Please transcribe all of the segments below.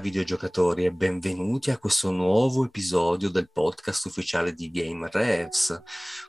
Videogiocatori e benvenuti a questo nuovo episodio del podcast ufficiale di Game Revs.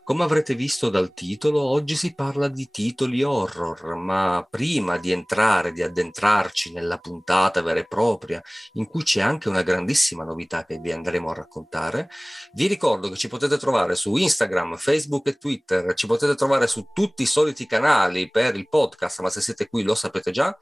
Come avrete visto dal titolo, oggi si parla di titoli horror, ma prima di entrare, di addentrarci nella puntata vera e propria, in cui c'è anche una grandissima novità che vi andremo a raccontare, vi ricordo che ci potete trovare su Instagram, Facebook e Twitter, ci potete trovare su tutti i soliti canali per il podcast, ma se siete qui lo sapete già.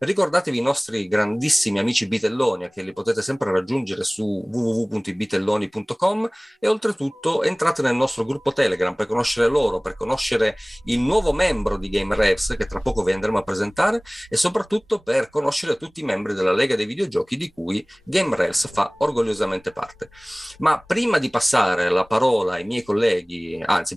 Ricordatevi i nostri grandissimi amici bitelloni che li potete sempre raggiungere su www.ibitelloni.com e oltretutto entrate nel nostro gruppo Telegram per conoscere loro, per conoscere il nuovo membro di Game Revs che tra poco vi andremo a presentare e soprattutto per conoscere tutti i membri della Lega dei Videogiochi di cui Game Revs fa orgogliosamente parte. Ma prima di passare la parola ai miei colleghi, anzi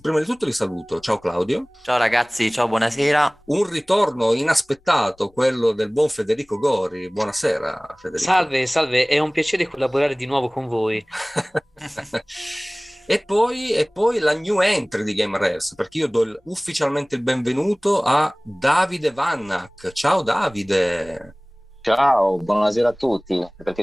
prima di tutto li saluto. Ciao Claudio. Ciao ragazzi, ciao buonasera. Un ritorno inaspettato, quello del buon Federico Gori. Buonasera Federico. Salve, salve, è un piacere collaborare di nuovo con voi. e, poi, e poi la new entry di Game Rails, perché io do il, ufficialmente il benvenuto a Davide Vannac. Ciao Davide. Ciao, buonasera a tutti, perché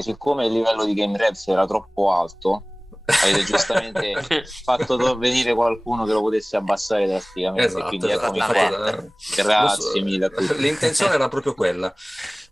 siccome il livello di Game Revs era troppo alto, avete giustamente fatto venire qualcuno che lo potesse abbassare drasticamente. Esatto, quindi esatto, eccomi Grazie mille a tutti. L'intenzione era proprio quella.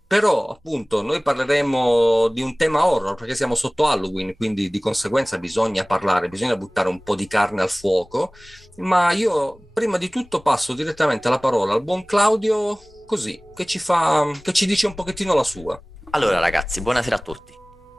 Però, appunto, noi parleremo di un tema horror perché siamo sotto Halloween, quindi di conseguenza bisogna parlare, bisogna buttare un po' di carne al fuoco. Ma io, prima di tutto, passo direttamente la parola al buon Claudio, così, che ci, fa, che ci dice un pochettino la sua. Allora, ragazzi, buonasera a tutti.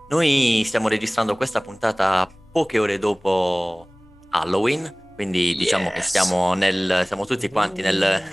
Noi stiamo registrando questa puntata poche ore dopo Halloween, quindi diciamo yes. che stiamo, nel, siamo tutti quanti nel,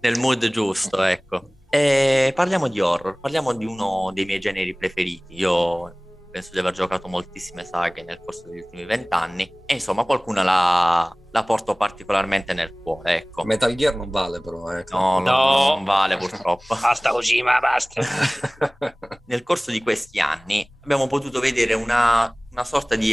nel mood giusto, ecco. E parliamo di horror, parliamo di uno dei miei generi preferiti. Io penso di aver giocato moltissime saghe nel corso degli ultimi vent'anni e insomma qualcuna la, la, porto particolarmente nel cuore. Ecco. Metal Gear non vale però. Ecco. No, no, no, non vale purtroppo. basta così, ma basta. nel corso di questi anni abbiamo potuto vedere una una sorta di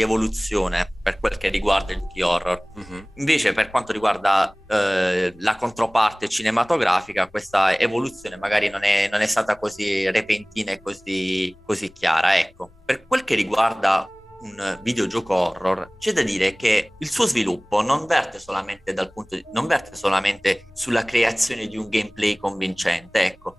evoluzione per quel che riguarda il giochi horror. Uh-huh. Invece, per quanto riguarda eh, la controparte cinematografica, questa evoluzione magari non è, non è stata così repentina e così, così chiara. Ecco, per quel che riguarda un videogioco horror, c'è da dire che il suo sviluppo non verte solamente dal punto di, non verte solamente sulla creazione di un gameplay convincente. Ecco,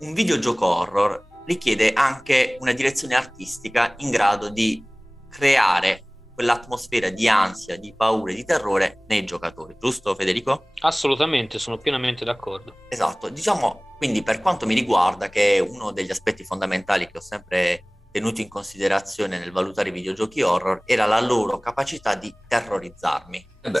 un videogioco horror richiede anche una direzione artistica in grado di creare quell'atmosfera di ansia, di paura e di terrore nei giocatori, giusto Federico? Assolutamente, sono pienamente d'accordo. Esatto, diciamo quindi per quanto mi riguarda che è uno degli aspetti fondamentali che ho sempre tenuto in considerazione nel valutare i videogiochi horror era la loro capacità di terrorizzarmi. Eh beh,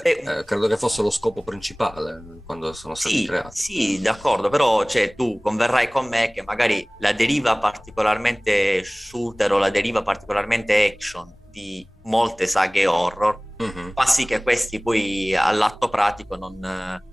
eh, credo che fosse lo scopo principale quando sono stati sì, creati. Sì, d'accordo, però cioè, tu converrai con me che magari la deriva particolarmente shooter o la deriva particolarmente action di molte saghe horror, uh-huh. fa sì che questi poi all'atto pratico non,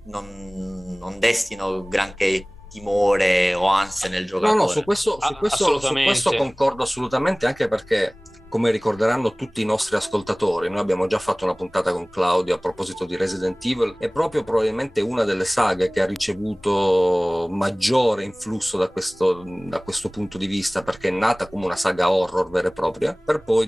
non, non destino granché timore o ansia nel giocatore. No, no, su questo, su questo, su questo concordo assolutamente anche perché come ricorderanno tutti i nostri ascoltatori, noi abbiamo già fatto una puntata con Claudio a proposito di Resident Evil, è proprio probabilmente una delle saghe che ha ricevuto maggiore influsso da questo, da questo punto di vista, perché è nata come una saga horror vera e propria, per poi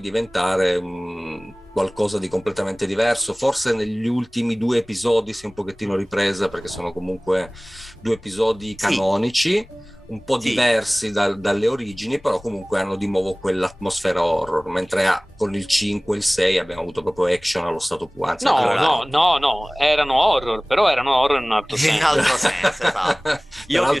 diventare un qualcosa di completamente diverso. Forse negli ultimi due episodi si è un pochettino ripresa perché sono comunque due episodi canonici. Sì un po' sì. diversi da, dalle origini, però comunque hanno di nuovo quell'atmosfera horror, mentre ah, con il 5 e il 6 abbiamo avuto proprio action allo stato più anzi. No, no, no, no, erano horror, però erano horror in un altro senso. In altro senso, esatto. Io più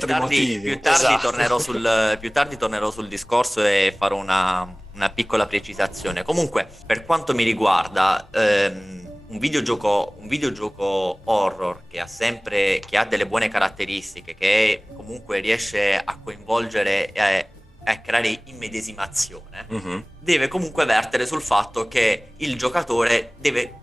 tardi, più, tardi esatto. tornerò sul, più tardi tornerò sul discorso e farò una, una piccola precisazione. Comunque, per quanto mi riguarda... Ehm, un videogioco, un videogioco horror che ha sempre che ha delle buone caratteristiche, che comunque riesce a coinvolgere e a creare immedesimazione, uh-huh. deve comunque vertere sul fatto che il giocatore deve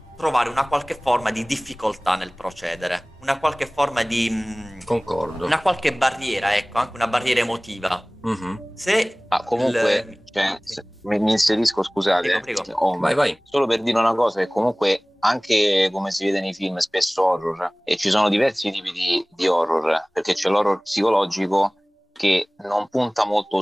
trovare una qualche forma di difficoltà nel procedere, una qualche forma di... Mm, Concordo. Una qualche barriera, ecco, anche una barriera emotiva. Uh-huh. Se... Ah, comunque, il... cioè, sì. mi inserisco, scusate, prego, prego. Oh, vai, vai. Solo per dire una cosa, che comunque anche come si vede nei film spesso horror e ci sono diversi tipi di, di horror perché c'è l'horror psicologico che non punta molto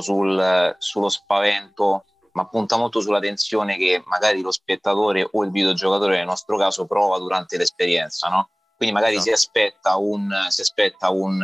sul, sullo spavento, ma punta molto sulla tensione che magari lo spettatore o il videogiocatore nel nostro caso prova durante l'esperienza, no? Quindi magari no. si esatto. aspetta un, si aspetta un,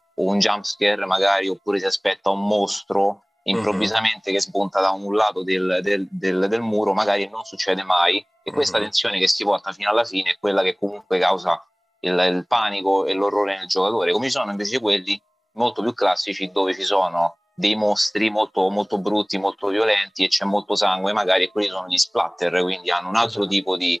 un jump scare, magari, oppure si aspetta un mostro improvvisamente mm-hmm. che spunta da un lato del, del, del, del, muro, magari non succede mai, e questa mm-hmm. tensione che si porta fino alla fine è quella che comunque causa il, il panico e l'orrore nel giocatore, come ci sono invece quelli molto più classici dove ci sono dei mostri molto, molto brutti, molto violenti e c'è molto sangue, magari quelli sono gli splatter, quindi hanno un altro esatto. tipo di,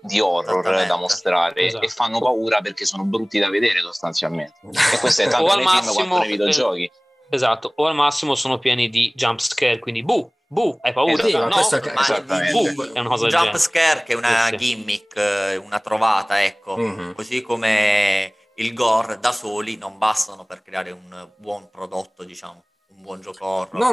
di horror da mostrare esatto. e fanno paura perché sono brutti da vedere sostanzialmente. E questo è tanto nei massimo, film quanto nei videogiochi. Esatto, o al massimo sono pieni di jump scare, quindi buh, buh, hai paura? Esatto, no, questa, ma buh, è una cosa jump scare che è una sì, gimmick, eh, una trovata, ecco, mm-hmm. così come il gore da soli non bastano per creare un buon prodotto, diciamo un buon gioco horror. No,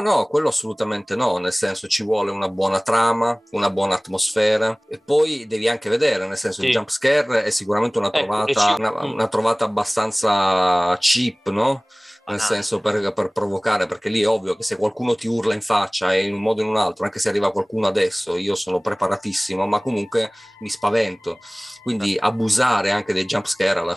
no, quello assolutamente no, nel senso ci vuole una buona trama, una buona atmosfera e poi devi anche vedere, nel senso sì. il jump scare è sicuramente una ecco, trovata, ecco, una, una, trovata abbastanza cheap, no? Nel senso per, per, provocare, perché lì è ovvio che se qualcuno ti urla in faccia e in un modo o in un altro, anche se arriva qualcuno adesso, io sono preparatissimo, ma comunque mi spavento. Quindi certo. abusare anche dei jump scare alla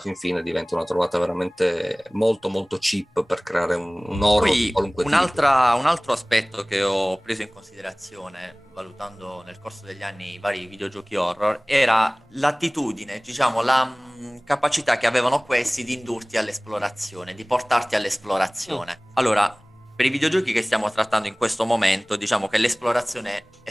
fin fine diventa una trovata veramente molto molto cheap per creare un, un horror Poi, qualunque un, un altro aspetto che ho preso in considerazione valutando nel corso degli anni i vari videogiochi horror era l'attitudine, diciamo la capacità che avevano questi di indurti all'esplorazione, di portarti all'esplorazione. Mm. Allora, per i videogiochi che stiamo trattando in questo momento, diciamo che l'esplorazione è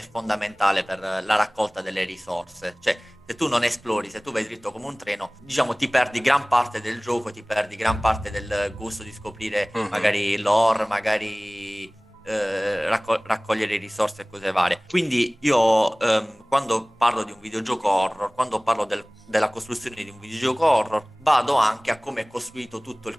fondamentale per la raccolta delle risorse. Cioè, se tu non esplori, se tu vai dritto come un treno, diciamo ti perdi gran parte del gioco, ti perdi gran parte del gusto di scoprire mm-hmm. magari lore, magari eh, raccog- raccogliere risorse e cose varie. Quindi io ehm, quando parlo di un videogioco horror, quando parlo del, della costruzione di un videogioco horror, vado anche a come è costruito tutto il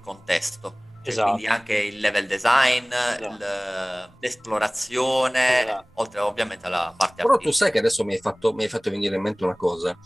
contesto. Cioè, esatto. Quindi anche il level design, esatto. il, l'esplorazione, esatto. oltre ovviamente alla parte Però artistica. tu sai che adesso mi hai, fatto, mi hai fatto venire in mente una cosa.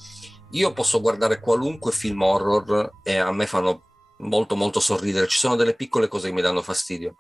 Io posso guardare qualunque film horror e a me fanno molto molto sorridere. Ci sono delle piccole cose che mi danno fastidio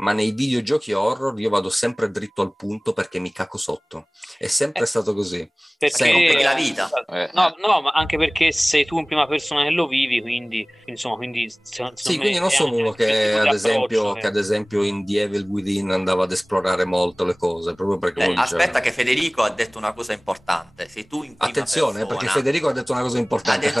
ma nei videogiochi horror io vado sempre dritto al punto perché mi caco sotto. È sempre eh, stato così. Perché sempre. la vita. Eh. No, no, ma anche perché sei tu in prima persona che lo vivi, quindi insomma, quindi Sì, quindi non sono uno che ad, esempio, che ad esempio in The Evil Within andava ad esplorare molto le cose, proprio perché eh, aspetta che Federico ha detto una cosa importante. Sei tu in prima Attenzione, persona, perché Federico ha detto una cosa importante, detto,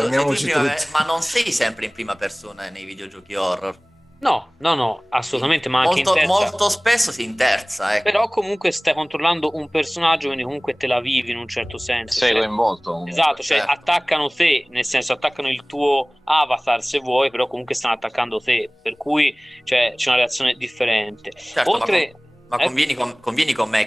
fermiamoci prima, Ma non sei sempre in prima persona nei videogiochi horror. No, no, no, assolutamente, ma molto, anche in terza. Molto spesso si interza, ecco. Però comunque stai controllando un personaggio, quindi comunque te la vivi in un certo senso. Sei cioè, coinvolto. Esatto, cioè certo. attaccano te, nel senso attaccano il tuo avatar se vuoi, però comunque stanno attaccando te, per cui cioè, c'è una reazione differente. Certo, Oltre... Ma, ma eh? convieni, con, convieni, con, me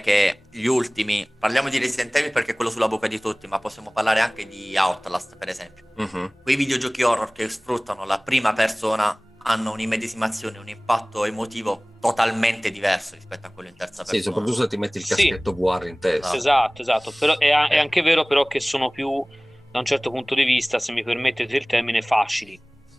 che gli ultimi, parliamo di Resident Evil perché è quello sulla bocca di tutti, ma possiamo parlare anche di Outlast per esempio. Uh-huh. Quei videogiochi horror che sfruttano la prima persona hanno un'immedesimazione, un impatto emotivo totalmente diverso rispetto a quello in terza persona. Sì, soprattutto se ti metti il caschetto sì. VR in testa. Esatto, esatto, però è, è, anche vero però che sono più, da un certo punto di vista, se mi permettete il termine, facili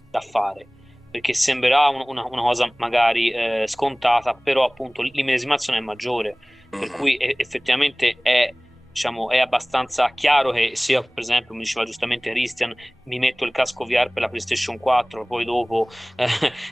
da fare, perché sembrerà un, una, una, cosa magari eh, scontata, però appunto l'immedesimazione è maggiore, mm-hmm. per cui è, effettivamente è diciamo, è abbastanza chiaro che se io, per esempio, mi diceva giustamente Christian, mi metto il casco VR per la PlayStation 4, poi dopo, eh,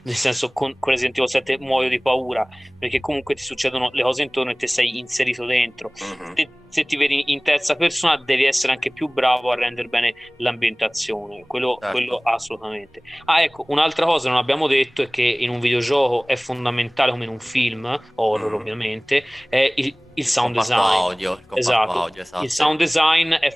nel senso, con, con Resident Evil 7 muoio di paura, perché comunque ti succedono le cose intorno e te sei inserito dentro. Mm-hmm. Se, se, ti vedi in terza persona, devi essere anche più bravo a rendere bene l'ambientazione, quello, certo. quello assolutamente. Ah, ecco, un'altra cosa non abbiamo detto è che in un videogioco è fondamentale, come in un film, horror mm-hmm. ovviamente, è il, il sound design. Audio, il esatto. Audio, esatto. Il sound design è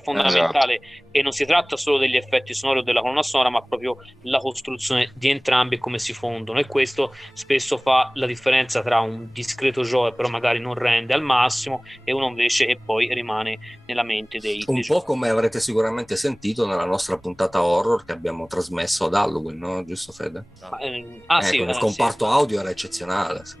fondamentale esatto. e non si tratta solo degli effetti sonori o della colonna sonora, ma proprio la costruzione di entrambi e come si fondono. E questo spesso fa la differenza tra un discreto gioco, però magari non rende al massimo, e uno invece che poi rimane nella mente dei. Un dei po' giochi. come avrete sicuramente sentito nella nostra puntata horror che abbiamo trasmesso ad Halloween, no? Giusto, Fede? Ah, eh, ah, ecco, sì, il comparto sì. audio era eccezionale. Il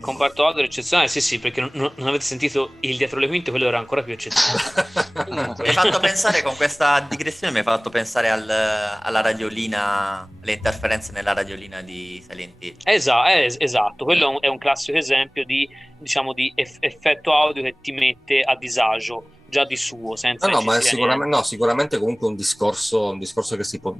comparto audio era eccezionale, sì, sì, perché non, non avete sentito il dietro le quinte quello era ancora più eccezionale. mi hai fatto pensare con questa digressione, mi hai fatto pensare al, alla radiolina, le interferenze nella radiolina di Silent Hill. Esatto, es- esatto. quello è un, è un, classico esempio di, diciamo, di eff- effetto audio che ti mette a disagio già di suo, senza no, no, ma sicuramente, no, sicuramente comunque un discorso, un discorso che, si po-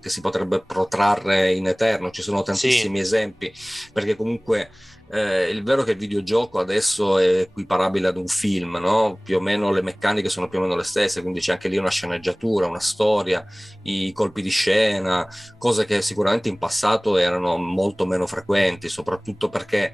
che, si potrebbe protrarre in eterno, ci sono tantissimi sì. esempi, perché comunque eh, il vero che il videogioco adesso è equiparabile ad un film, no? più o meno le meccaniche sono più o meno le stesse, quindi c'è anche lì una sceneggiatura, una storia, i colpi di scena, cose che sicuramente in passato erano molto meno frequenti, soprattutto perché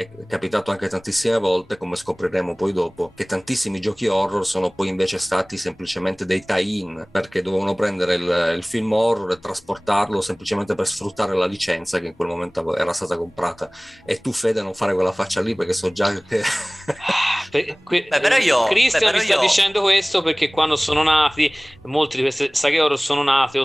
è capitato anche tantissime volte, come scopriremo poi dopo, che tantissimi giochi horror sono poi invece stati semplicemente dei tie-in, perché dovevano prendere il, il, film horror e trasportarlo semplicemente per sfruttare la licenza che in quel momento era stata comprata. E tu, Fede, non fare quella faccia lì perché so già che... per, que- beh, però io, Christian beh, mi sta io... dicendo questo perché quando sono nati, molti di queste saghe horror sono nate o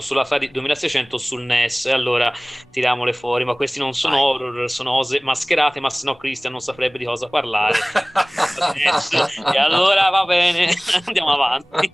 sull'Atari 2600 o sul NES, e allora tiriamole fuori, ma questi non sono Vai. horror, sono cose mascherate, ma se no Christian non saprebbe di cosa parlare. e allora va bene, andiamo avanti.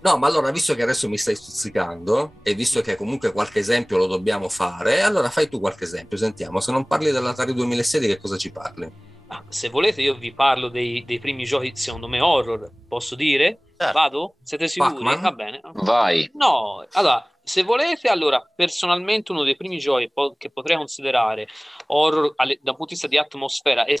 No, ma allora, visto che adesso mi stai stuzzicando e visto che comunque qualche esempio lo dobbiamo fare, allora fai tu qualche esempio, sentiamo. Se non parli dell'Atari 2006, di che cosa ci parli? Ah, se volete, io vi parlo dei, dei, primi giochi, secondo me, horror. Posso dire? Certo. Vado? Siete sicuri? Pac-Man? Va bene. Vai. No, allora, se volete, allora, personalmente uno dei primi giochi po- che potrei considerare horror alle, da un punto di vista di atmosfera e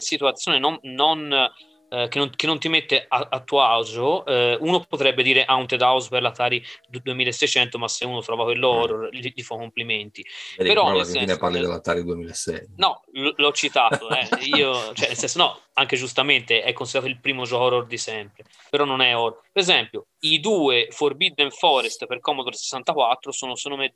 situazione non, non eh, che, non, che, non, ti mette a, a tuo agio, eh, uno potrebbe dire Haunted House per l'Atari 2600, ma se uno trova quello horror gli, gli fa complimenti. Vedi, Però nel senso, parli dell'Atari 2006. No, l- l'ho citato, eh. Io, cioè, nel senso, no, anche giustamente è considerato il primo gioco horror di sempre, però non è horror. Per esempio, i due Forbidden Forest per Commodore 64 sono secondo me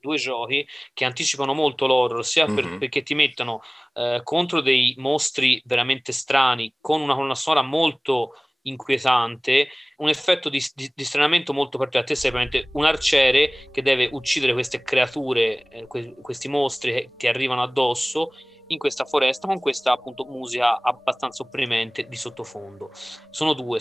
due giochi che anticipano molto l'horror, sia per, mm-hmm. perché ti mettono eh, contro dei mostri veramente strani, con una colonna sonora molto inquietante, un effetto di, di, di stranamento molto particolare. Te sei veramente un arciere che deve uccidere queste creature, eh, que- questi mostri che ti arrivano addosso in questa foresta con questa appunto musica abbastanza opprimente di sottofondo. Sono due,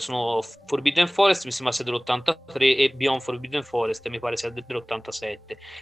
sono Forbidden Forest, mi sembra sia dell'83 e Beyond Forbidden Forest, mi pare sia dell'87,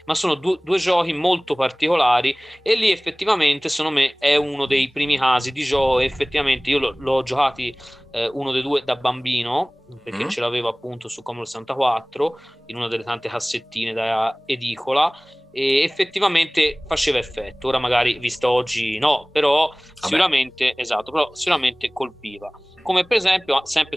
ma sono due, due giochi molto particolari e lì effettivamente secondo me è uno dei primi casi di gioco, effettivamente io l'ho, l'ho giocati eh, uno dei due da bambino, perché mm. ce l'avevo appunto su Commodore 64 in una delle tante cassettine da edicola e effettivamente faceva effetto. Ora magari visto oggi no, però Vabbè. sicuramente esatto, però sicuramente colpiva. Come per esempio, sempre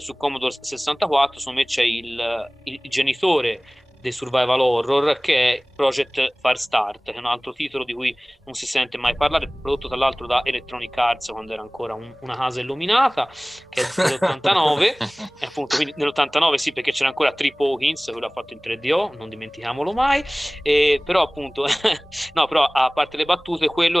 su Commodore 64, secondo me c'è il, il genitore dei survival horror che è Project Firestart, che è un altro titolo di cui non si sente mai parlare, prodotto tra l'altro da Electronic Arts quando era ancora un, una casa illuminata, che è dell'89, e appunto quindi nell'89 sì perché c'era ancora Trip Hawkins, quello ha fatto in 3DO, non dimentichiamolo mai, e, però appunto, no però a parte le battute, quello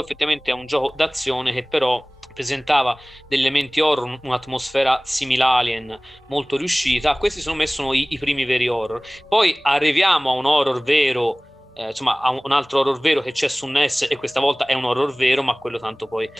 effettivamente è un gioco d'azione che però presentava degli elementi horror, un'atmosfera simile Alien molto riuscita. Questi sono me sono i, i, primi veri horror. Poi arriviamo a un horror vero, eh, insomma, a un altro horror vero che c'è su NES e questa volta è un horror vero, ma quello tanto poi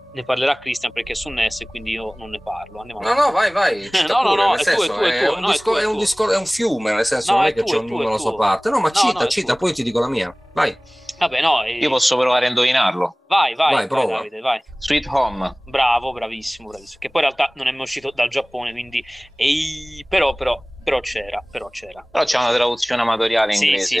ne parlerà Christian perché è su NES e quindi io non ne parlo. Andiamo no, no, vai, vai. no, no, no, è, è, è, un no, è, è fiume, nel senso no, non è che c'è un numero sua parte. No, ma cita, cita, poi ti dico la mia. Vai. Vabbè, no, e... Io posso provare a indovinarlo. Vai, vai, vai, vai Davide, vai. Sweet Home. Bravo, bravissimo, bravissimo. Che poi in realtà non è mai uscito dal Giappone, quindi... Ehi, però, però, però c'era, però c'era. Però c'è una traduzione amatoriale in inglese. Sì,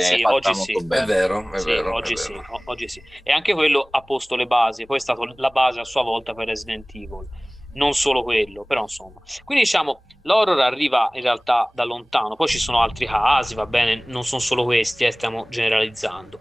sì, sì, oggi sì. Bene. È vero, è sì, vero. Oggi è sì, vero. oggi sì. E anche quello ha posto le basi, poi è stato la base a sua volta per Resident Evil non solo quello, però insomma. Quindi diciamo, l'horror arriva in realtà da lontano, poi ci sono altri casi, va bene, non sono solo questi, eh, stiamo generalizzando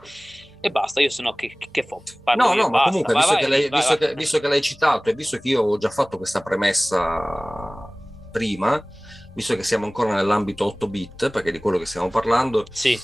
e basta. Io se no che, che fo? Parlo no, io, no, basta. ma comunque, vai, visto, vai, che lei, vai, visto, che, visto, che l'hai citato e visto che io ho già fatto questa premessa prima, visto che siamo ancora nell'ambito 8 bit, perché di quello che stiamo parlando, sì.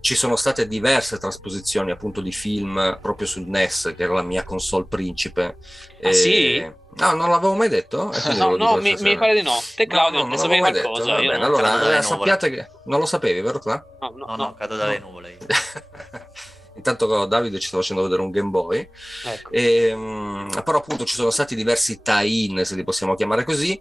ci sono state diverse trasposizioni appunto di film proprio sul NES, che era la mia console principe. Ah, e... sì? No, non l'avevo mai detto? No, no, mi, mi, pare di no. Te Claudio, no, no, ne sapevi qualcosa? Detto, bene, allora, sappiate che non lo sapevi, vero? No, no, no, no, cado dalle nuvole. Intanto Davide ci sta facendo vedere un Game Boy. Ecco. E, ehm, però appunto ci sono stati diversi tie-in, se li possiamo chiamare così.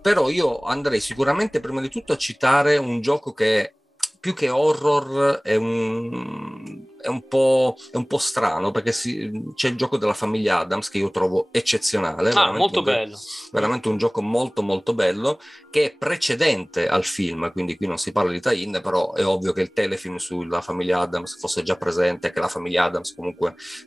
Però io andrei sicuramente prima di tutto a citare un gioco che più che horror è un, è un, po', è un po', strano perché si, c'è il gioco della famiglia Adams che io trovo eccezionale. Ah, molto un, bello. Veramente un gioco molto molto bello che è precedente al film, quindi qui non si parla di tie-in, però è ovvio che il telefilm sulla famiglia Adams fosse già presente, che la famiglia Adams comunque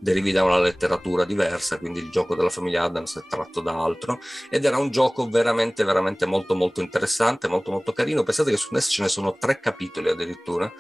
derivi da una letteratura diversa, quindi il gioco della famiglia Adams è tratto da altro ed era un gioco veramente veramente molto molto interessante, molto molto carino. Pensate che su NES ce ne sono tre capitoli addirittura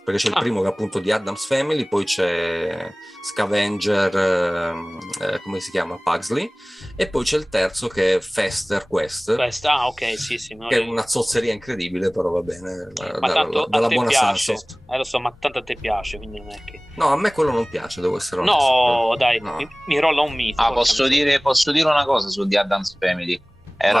perché c'è ah. il primo che è appunto di Adams Family, poi c'è Scavenger, ehm, eh, come si chiama, Pugsley, e poi c'è il terzo che è Fester Quest. Quest, ah ok, sì, sì. Che è una zozzeria incredibile, però va bene, ma da, tanto dalla buona piace. Sunsoft. Eh lo so, ma tanto a te piace, quindi non è che... No, a me quello non piace, devo essere onesto. No, dai, no. Mi, mi, rolla un mito. Ah, posso dire, posso dire, una cosa su The Adams Family? Era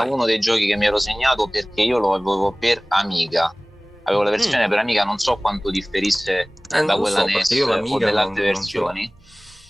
Vai. uno dei giochi che mi ero segnato perché io lo avevo per Amiga avevo la versione mm. per Amiga, non so quanto differisse eh, da quella so, NES o delle altre versioni.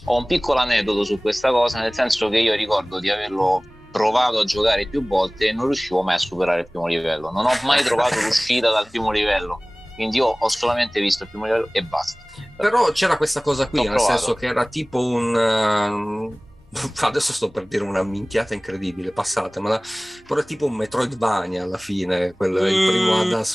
Ho un piccolo aneddoto su questa cosa, nel senso che io ricordo di averlo provato a giocare più volte e non riuscivo mai a superare il primo livello. Non ho mai trovato l'uscita dal primo livello. Quindi io ho solamente visto il primo livello e basta. Però c'era questa cosa qui, L'ho nel provato. senso che era tipo un, uh, adesso sto per dire una minchiata incredibile, passate, ma è tipo un Metroidvania alla fine, quello, mm. il primo Adams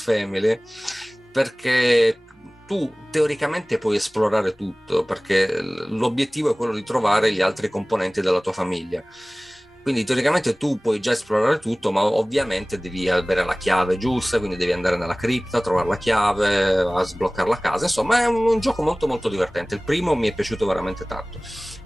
Family, perché tu teoricamente puoi esplorare tutto, perché l'obiettivo è quello di trovare gli altri componenti della tua famiglia. Quindi teoricamente tu puoi già esplorare tutto, ma ovviamente devi avere la chiave giusta, quindi devi andare nella cripta, trovare la chiave, a sbloccare la casa. Insomma, è un, un, gioco molto molto divertente. Il primo mi è piaciuto veramente tanto.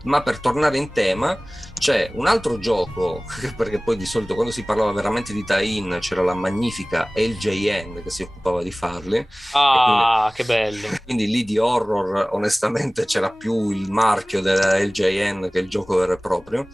Ma per tornare in tema, c'è un altro gioco, perché poi di solito quando si parlava veramente di tie-in c'era la magnifica LJN che si occupava di farli. Ah, quindi, che bello! Quindi lì di horror onestamente c'era più il marchio della LJN che il gioco vero e proprio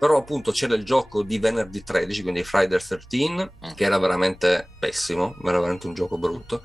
però appunto c'era il gioco di venerdì 13, quindi Friday 13, mm. che era veramente pessimo, era veramente un gioco brutto,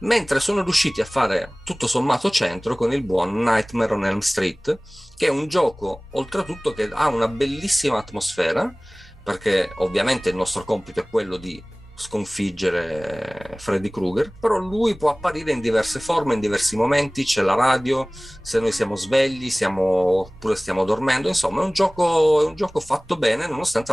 mentre sono riusciti a fare tutto sommato centro con il buon Nightmare on Elm Street, che è un gioco oltretutto che ha una bellissima atmosfera, perché ovviamente il nostro compito è quello di sconfiggere Freddy Krueger, però lui può apparire in diverse forme, in diversi momenti, c'è la radio, se noi siamo svegli, siamo, oppure stiamo dormendo, insomma è un gioco, è un gioco fatto bene nonostante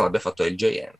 l'abbia fatto LJN.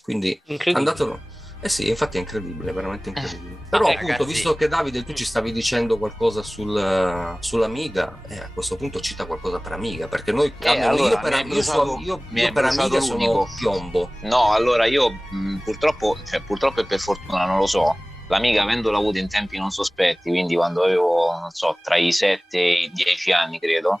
Quindi andatelo eh sì, infatti è incredibile, veramente eh. incredibile. Eh. Però okay, appunto, ragazzi. visto che Davide tu ci stavi dicendo qualcosa sul, sull'Amiga, eh, a questo punto cita qualcosa per Amiga, perché noi eh, allora, io per, io bruciato, io, io per Amiga sono piombo. No, allora io mh, purtroppo, cioè, purtroppo e per fortuna non lo so, l'Amiga avendola avuta in tempi non sospetti, quindi quando avevo, non so, tra i 7 e i 10 anni credo,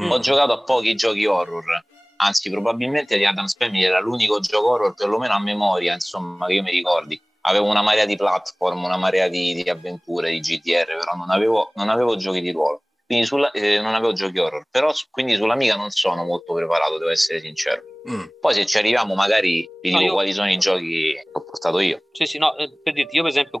mm. ho giocato a pochi giochi horror anzi probabilmente di Adams Family era l'unico gioco horror perlomeno a memoria insomma che io mi ricordi. Avevo una marea di platform una marea di, di avventure di GTR però non avevo, non avevo giochi di ruolo. Quindi sulla, eh, non avevo giochi horror. Però quindi sull'amiga non sono molto preparato devo essere sincero mm. poi se ci arriviamo magari vi dico no, io... quali sono i giochi che ho portato io. Sì sì no eh, per dirti io per esempio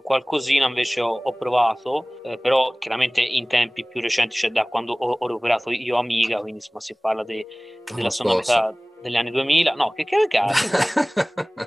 qualcosina invece ho, ho provato eh, però chiaramente in tempi più recenti cioè da quando ho, ho recuperato io amiga quindi insomma si parla de, della seconda metà degli anni 2000 no che cazzo?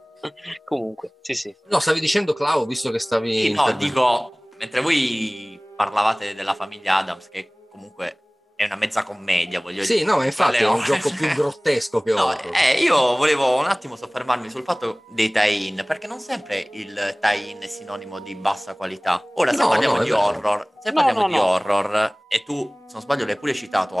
Comunque sì sì. No stavi dicendo Clau visto che stavi sì, no dico mentre voi parlavate della famiglia Adams, che comunque è una mezza commedia, voglio sì, dire. Sì, no, infatti è un gioco più grottesco che no, eh, io volevo un attimo soffermarmi sul fatto dei tie-in, perché non sempre il tie-in è sinonimo di bassa qualità. Ora, se no, parliamo no, di horror, se parliamo di horror, e tu, se non sbaglio, l'hai pure citato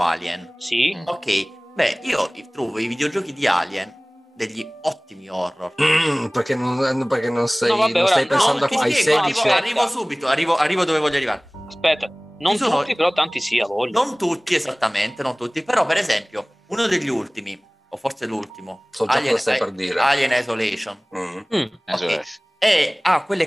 Alien. Sì. Ok, beh, io trovo i videogiochi di Alien degli ottimi horror. Mm, perché, non, perché non, sei, no, vabbè, non stai pensando no, ai 16 arrivo, arrivo subito, arrivo, arrivo, dove voglio arrivare. Aspetta, non sono, tutti, però tanti sì, a voglia. Non tutti, esattamente, non tutti. Però, per esempio, uno degli ultimi, o forse l'ultimo, so Alien, per dire. Alien Isolation. Mm. Mm, okay. E ha quelle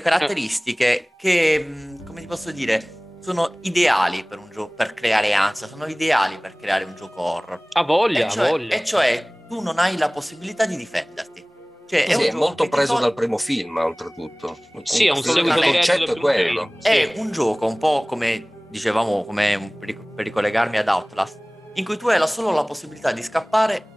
caratteristiche che, mm, come ti posso dire, sono ideali per un gioco per creare ansia, sono ideali per creare un gioco horror. A voglia, cioè, a voglia. E cioè tu non hai la possibilità di difenderti. Cioè, è, sì, è molto preso dal primo film, oltretutto. Sì, è un seguito concetto è quello. È sì. un gioco un po' come dicevamo come per ricollegarmi ad Outlast, in cui tu hai solo la possibilità di scappare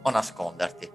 o nasconderti.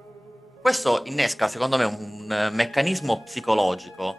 Questo innesca, secondo me, un meccanismo psicologico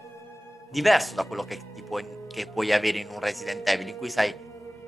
diverso da quello che, puoi, che puoi avere in un Resident Evil, in cui sai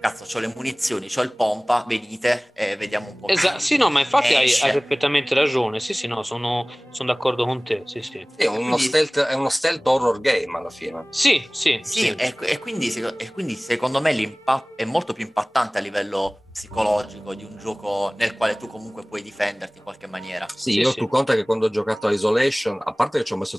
cazzo, ho le munizioni, ho il pompa, venite e vediamo un po'. Esatto, sì, no, ma infatti hai, hai, perfettamente ragione. Sì, sì, no, sono, sono d'accordo con te. Sì, sì. È, uno quindi, stealth, è uno stealth horror game alla fine. Sì, sì. Sì, sì. E, e, quindi, e, quindi, secondo me l'impatto è molto più impattante a livello psicologico di un gioco nel quale tu comunque puoi difenderti in qualche maniera. Sì, sì io sì. tu conta che quando ho giocato a Isolation, a parte che ci ho messo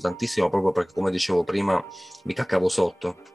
tantissimo proprio perché come dicevo prima mi caccavo sotto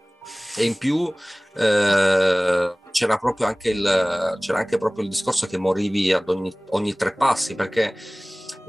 e in più eh, c'era proprio anche il, c'era anche proprio il discorso che morivi ad ogni, ogni tre passi perché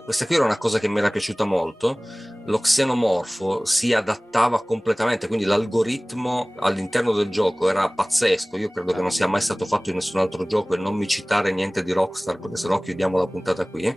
questa qui era una cosa che mi era piaciuta molto, lo xenomorfo si adattava completamente, quindi l'algoritmo all'interno del gioco era pazzesco, io credo che non sia mai stato fatto in nessun altro gioco e non mi citare niente di Rockstar perché sennò chiudiamo la puntata qui. Eh?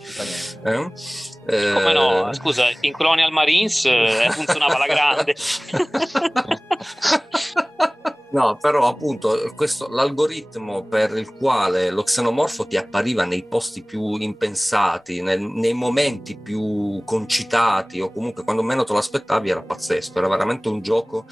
Come no? Eh, Scusa, in Colonial Marines eh, funzionava la grande. No, però appunto questo, l'algoritmo per il quale lo xenomorfo ti appariva nei posti più impensati, nel, nei momenti più concitati o comunque quando meno te lo aspettavi era pazzesco, era veramente un gioco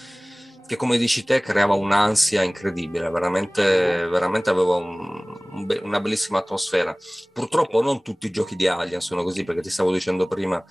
che come dici te creava un'ansia incredibile, veramente, veramente aveva un, un be- una bellissima atmosfera. Purtroppo non tutti i giochi di Alien sono così, perché ti stavo dicendo prima,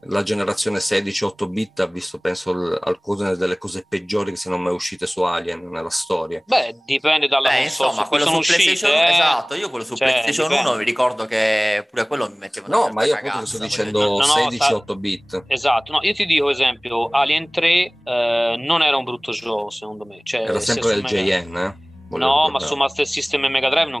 la generazione 16-8 bit ha visto, penso, alcune delle cose peggiori che siano mai uscite su Alien nella storia. Beh, dipende dalla Beh, insomma, quello su PlayStation eh? esatto, io quello su cioè, PlayStation dipende. 1 mi ricordo che pure quello mi metteva No, ma io appunto sto dicendo no, no, 16-8 bit. Esatto, no, io ti dico esempio, Alien 3 eh, non era un brutto gioco, secondo me. Cioè, era sempre del JN, eh? No, ma su Master System e Mega Drive non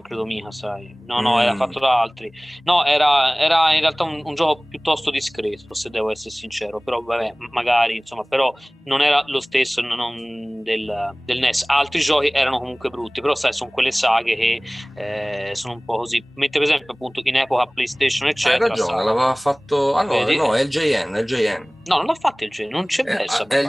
credo mica, sai. No, no, mm. era fatto da altri. No, era, era in realtà un, un, gioco piuttosto discreto, se devo essere sincero. Però, vabbè, magari, insomma, però non era lo stesso del, del, NES. Altri giochi erano comunque brutti, però, sai, sono quelle saghe che eh, sono un po' così. Mentre, per esempio, appunto, in epoca PlayStation, eccetera. Hai ragione, l'aveva fatto... Ah, no, no, è il JN, è il JN. No, non l'ha fatto il JN, non c'è eh, verso. È il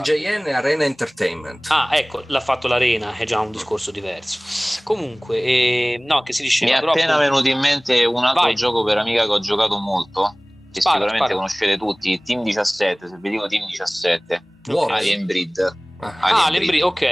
JN Arena Entertainment. Ah, ecco, l'ha fatto l'Arena, è già un discorso diverso diverso. Comunque, eh, no, che si diceva. Mi è appena appunto... venuto in mente un altro Vai. gioco per amica che ho giocato molto. Che spara, sicuramente spara. conoscete tutti, Team 17. Se vi dico Team 17, okay. Alien Breed. Ah, Alien, Alien Breed, ok,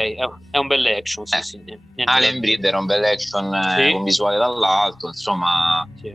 è un bel action. Sì, eh. sì, Alien Breed era un bel action eh, sì. con visuale dall'alto, insomma, sì.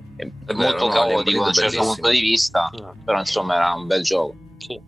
molto vero, caotico no, da un certo punto di vista, no. però insomma era un bel gioco. Sì.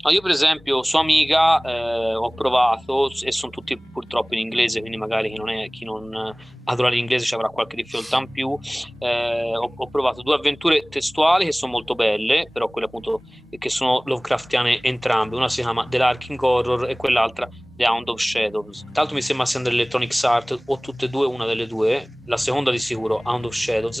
No, io per esempio su Amiga eh, ho provato e sono tutti purtroppo in inglese, quindi magari chi non, è, chi non adora l'inglese ci avrà qualche difficoltà in più. Eh, ho, ho, provato due avventure testuali che sono molto belle, però quelle appunto che sono Lovecraftiane entrambe. Una si chiama The Larking Horror e quell'altra The Hound of Shadows. L'altro mi sembra siano dell'Electronic Arts o tutte e due, una delle due. La seconda di sicuro, Hound of Shadows.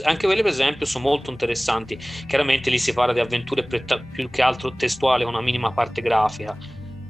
Anche quelle per esempio sono molto interessanti. Chiaramente lì si parla di avventure più che altro testuali con una minima parte grafica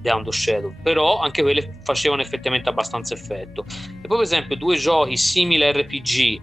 The Hound of Shadow però anche quelle facevano effettivamente abbastanza effetto e poi per esempio due giochi simili RPG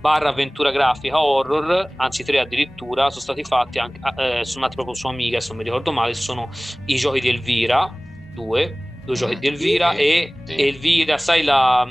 barra avventura grafica horror anzi tre addirittura sono stati fatti anche, eh, sono nati proprio su Amiga se non mi ricordo male sono i giochi di Elvira due due giochi di Elvira sì, e sì. Elvira, sai la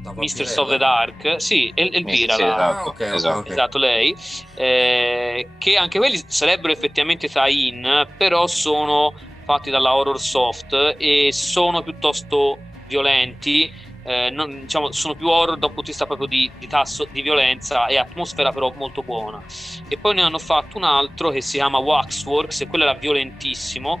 Mistress of the Dark? Sì, El- Elvira, la, ah, okay, esatto. esatto, lei, eh, che anche quelli sarebbero effettivamente tie-in, però sono fatti dalla Horror Soft e sono piuttosto violenti. Eh, non, diciamo, sono più horror dal punto di vista proprio di, di, tasso di violenza e atmosfera però molto buona e poi ne hanno fatto un altro che si chiama Waxworks e quello era violentissimo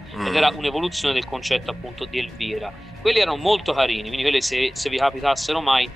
mm. ed era un'evoluzione del concetto appunto di Elvira quelli erano molto carini quindi quelli se, se vi capitassero mai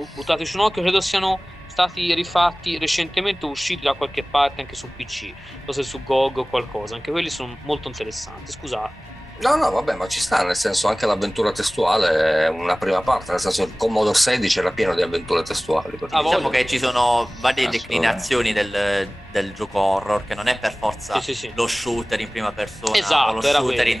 buttateci un occhio credo siano stati rifatti recentemente usciti da qualche parte anche su PC, forse su GOG o qualcosa, anche quelli sono molto interessanti, scusate. No, no, vabbè, ma ci sta, nel senso anche l'avventura testuale è una prima parte, nel senso il Commodore 16 era pieno di avventure testuali. Ah, diciamo che ci sono varie declinazioni del, del, gioco horror, che non è per forza sì, sì, sì. lo shooter in prima persona esatto, o lo shooter in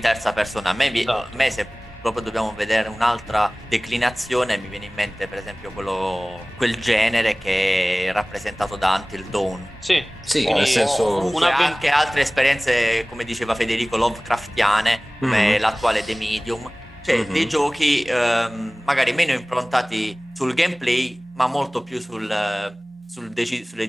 terza persona. A me, esatto. a me se proprio dobbiamo vedere un'altra declinazione, mi viene in mente per esempio quello, quel genere che è rappresentato da Until Dawn. Sì, sì nel senso... Una... anche altre esperienze, come diceva Federico, Lovecraftiane, come mm-hmm. l'attuale The Medium, cioè mm-hmm. dei giochi ehm, magari meno improntati sul gameplay ma molto più sul, sul deci- sulle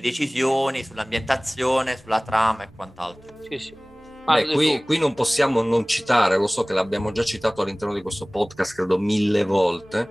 decisioni, sull'ambientazione, sulla trama e quant'altro. Sì, sì. Beh, qui, qui, non possiamo non citare, lo so che l'abbiamo già citato all'interno di questo podcast, credo mille volte,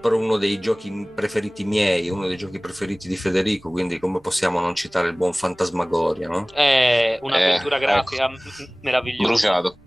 però uno dei giochi preferiti miei, uno dei giochi preferiti di Federico, quindi come possiamo non citare il buon Fantasmagoria, no? È un'avventura eh, grafica ecco. meravigliosa. Bruciato.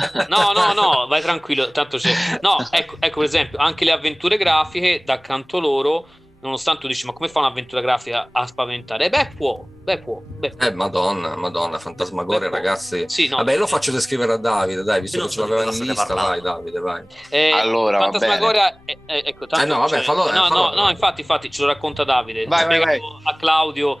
No, no, no, vai tranquillo, tanto c'è. No, ecco, ecco per esempio, anche le avventure grafiche da canto loro nonostante tu dici ma come fa un'avventura grafica a spaventare? Beh può, beh può. Beh, può. Eh madonna, madonna, Fantasmagoria ragazzi. Sì, no, Vabbè lo faccio descrivere a Davide, dai, visto che ce l'aveva in lista, vai Davide, vai. Eh, allora, Fantasmagoria, eh, ecco, tanto, eh no, vabbè, fallo, no, fallo, no, no, infatti, infatti ce lo racconta Davide. Vai, vai, vai. a Claudio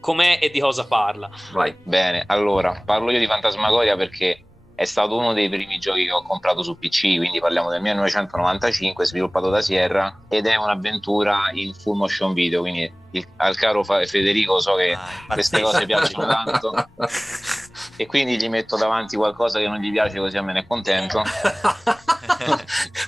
com'è e di cosa parla. Vai. Bene, allora, parlo io di Fantasmagoria perché è stato uno dei primi giochi che ho comprato su PC, quindi parliamo del 1995, sviluppato da Sierra, ed è un'avventura in full motion video, quindi il, al caro Federico so che ah, queste cose piacciono tanto e quindi gli metto davanti qualcosa che non gli piace così a me ne è contento.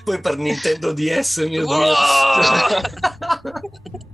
Poi per Nintendo DS mio Dio.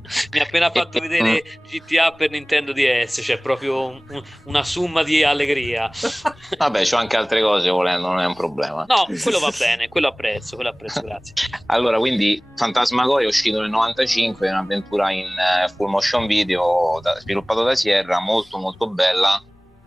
mi ha appena fatto vedere GTA per Nintendo DS, cioè proprio un, una summa di allegria. Vabbè, c'ho anche altre cose volendo, non è un problema. No, quello va bene, quello apprezzo, quello apprezzo, grazie. allora, quindi Fantasmagoria è uscito nel 95, è un'avventura in uh, full motion video da, sviluppato da Sierra, molto molto bella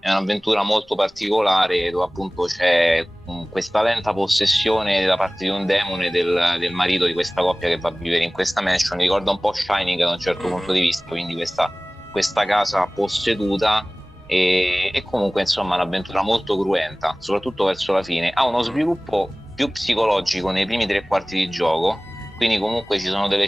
è un'avventura molto particolare dove appunto c'è mm, questa lenta possessione da parte di un demone del, del, marito di questa coppia che va a vivere in questa mansion. Ricorda un po' Shining da un certo mm-hmm. punto di vista, quindi questa, questa casa posseduta e, e, comunque insomma un'avventura molto cruenta, soprattutto verso la fine. Ha uno sviluppo più psicologico nei primi tre quarti di gioco, quindi comunque ci sono delle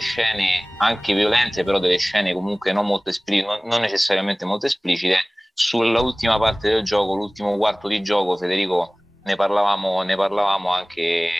scene anche violente, però delle scene comunque non molto esplicite, non necessariamente molto esplicite sull'ultima parte del gioco, l'ultimo quarto di gioco, Federico, ne parlavamo, ne parlavamo anche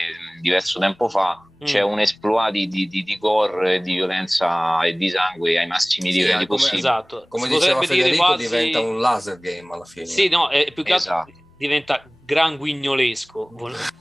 diverso tempo fa. Mm. C'è un esploit di, di, di, di, gore, di violenza e di sangue ai massimi sì, livelli possibili. Esatto. Come si diceva Federico, quasi... diventa un laser game alla fine. Sì, no, è più che esatto. altro diventa gran guignolesco,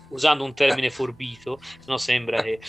usando un termine forbito, no sembra che...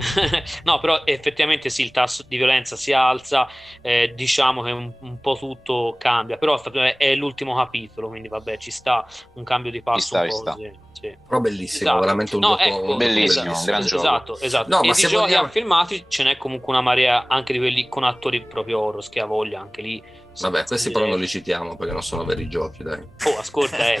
no, però effettivamente sì, il tasso di violenza si alza, eh, diciamo che un, un, po' tutto cambia, però è l'ultimo capitolo, quindi vabbè, ci sta un cambio di passo sta, un po'. Sì. Però bellissimo, esatto. veramente un no, gioco ecco, bellissimo, un gran esatto, gioco. Esatto, esatto. No, e ma di se giochi vogliamo... filmati ce n'è comunque una marea anche di quelli con attori proprio oros che ha voglia anche lì. Vabbè, questi però non li citiamo perché non sono veri giochi, dai. Oh, ascolta, eh,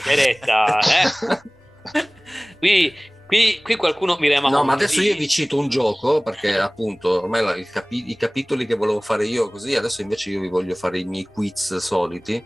diretta, eh. qui, qui, qui, qualcuno mi rema. No, ma adesso io vi cito un gioco perché appunto ormai la, capi- i capitoli che volevo fare io così, adesso invece io vi voglio fare i miei quiz soliti.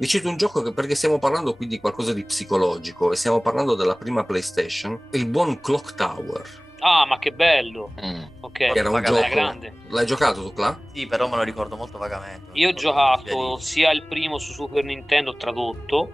Vi cito un gioco che, perché stiamo parlando qui di qualcosa di psicologico e stiamo parlando della prima PlayStation, il buon Clock Tower. Ah, ma che bello! Mm. Ok, era un gioco. grande. L'hai giocato tu, Cla? Sì, però me lo ricordo molto vagamente. Io ho giocato sia il primo su Super Nintendo tradotto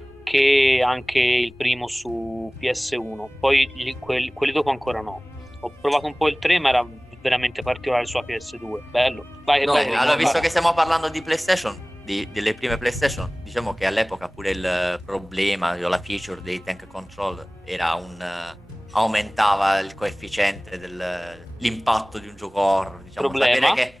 che anche il primo su PS1. Poi gli, quelli, quelli, dopo ancora no. Ho provato un po' il 3, ma era veramente particolare sulla PS2. Bello. Vai, no, vai, allora, visto che stiamo parlando di PlayStation, di, delle prime PlayStation, diciamo che all'epoca pure il problema, la feature dei tank control era un aumentava il coefficiente dell'impatto di un gioco horror. Diciamo, Problema? Che,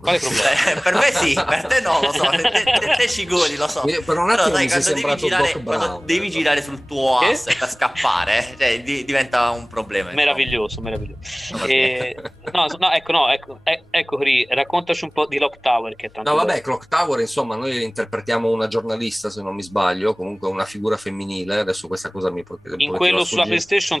quale problema? Eh, per me sì, per te no, lo so, te, te, te ci godi, lo so. Per un attimo Però dai, quando, devi girare, quando devi girare, sul tuo asse per scappare, cioè, di, diventa un problema. Meraviglioso, meraviglioso. E, no, no, ecco, no, ecco, ecco Ri, raccontaci un po' di Clock Tower. Che tanto no, vabbè, bello. Clock Tower, insomma, noi interpretiamo una giornalista, se non mi sbaglio, comunque una figura femminile, adesso questa cosa mi. In quello sulla PlayStation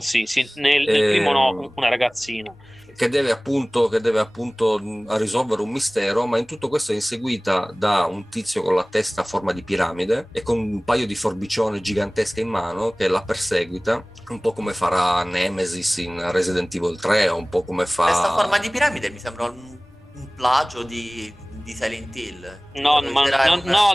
sì, sì nel, nel eh, primo no, una ragazzina che deve, appunto, che deve appunto risolvere un mistero, ma in tutto questo è inseguita da un tizio con la testa a forma di piramide e con un paio di forbicione gigantesche in mano che la perseguita, un po' come farà Nemesis in Resident Evil 3, un po' come fa... Questa forma di piramide mi sembra un, un plagio di, di Silent Hill. No, ma, no, no,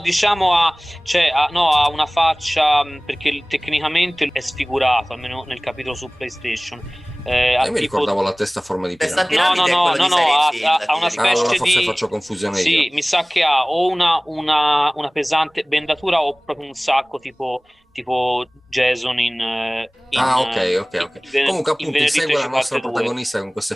diciamo ha, cioè, ha, no, ha, una faccia perché tecnicamente è sfigurato, almeno nel capitolo su PlayStation eh, Io mi tipo... ricordavo la testa a forma di piramide. No, no, no, no, no ha, ha, una specie allora forse di... faccio confusione sì, io. mi sa che ha o una, una, una, pesante bendatura o proprio un sacco tipo tipo Jason in, eh, in ah ok ok ok. in, comunque appunto segue la nostra protagonista 2. con queste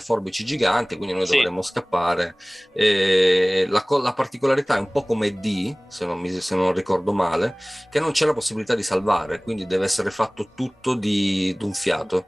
forbici giganti quindi noi sì. dovremmo scappare. E la, la, particolarità è un po' come D se non, mi, se non, ricordo male che non c'è la possibilità di salvare quindi deve essere fatto tutto di d'un fiato.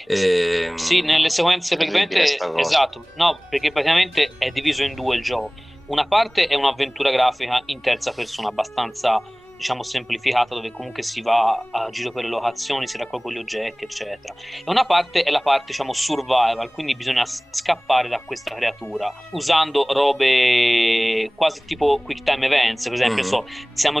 E, ehm, sì nelle sequenze praticamente esatto. No perché praticamente è diviso in due il gioco. Una parte è un'avventura grafica in terza persona abbastanza diciamo semplificata dove comunque si va a giro per le locazioni, si raccolgono gli oggetti, eccetera. E una parte è la parte diciamo survival, quindi bisogna scappare da questa creatura usando robe quasi tipo quick time events, per esempio, mm-hmm. so, siamo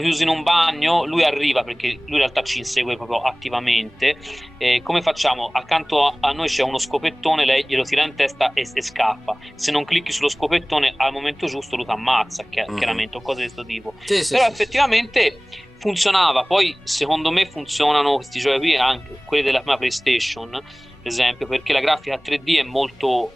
chiusi in un bagno, lui arriva perché lui in realtà ci insegue proprio attivamente. Eh, come facciamo? Accanto a, noi c'è uno scopettone, lei glielo tira in testa e, e scappa. Se non clicchi sullo scopettone al momento giusto, lui ti ammazza, mm-hmm. chiaramente, o cose di questo tipo. Sì, sì, Però sì, effettivamente funzionava. Poi, secondo me, funzionano questi giochi qui anche quelli della prima PlayStation, per esempio, perché la grafica 3D è molto,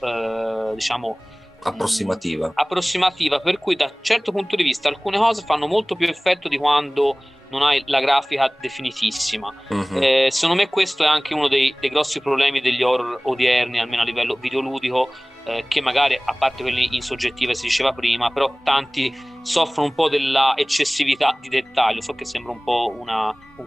eh, diciamo, approssimativa. Mh, approssimativa, per cui da un certo punto di vista alcune cose fanno molto più effetto di quando non hai la grafica definitissima. Uh-huh. Eh, secondo me questo è anche uno dei, dei, grossi problemi degli horror odierni, almeno a livello videoludico, eh, che magari, a parte quelli in soggettiva si diceva prima, però tanti soffrono un po' della eccessività di dettaglio, so che sembra un po' una, un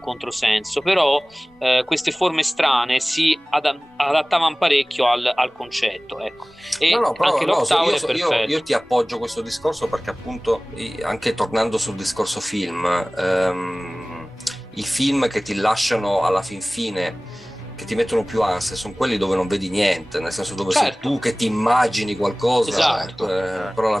controsenso, però eh, queste forme strane si ad- adattavano parecchio al, al concetto. Ecco. E no, no, però, anche no, io, io, io, ti appoggio questo discorso perché appunto, anche tornando sul discorso film, ehm, i film che ti lasciano alla fin fine che ti mettono più ansia sono quelli dove non vedi niente, nel senso dove certo. sei tu che ti immagini qualcosa, esatto. eh, però alla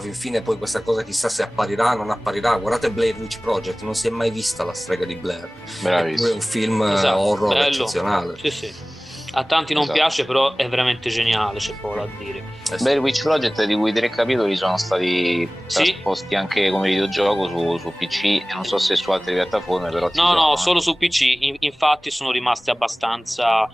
fin fine poi questa cosa chissà se apparirà o non apparirà. Guardate Blair Witch Project, non si è mai vista la strega di Blair. Bravissimo. È un film esatto. horror Bello. eccezionale. Sì, sì a tanti non esatto. piace, però è veramente geniale, c'è poco da dire. Eh Blair Witch Project, di cui tre capitoli sono stati sì. trasposti anche come videogioco su, su, PC e non so se su altre piattaforme, però... No, no, sono, solo su PC, In, infatti sono rimasti abbastanza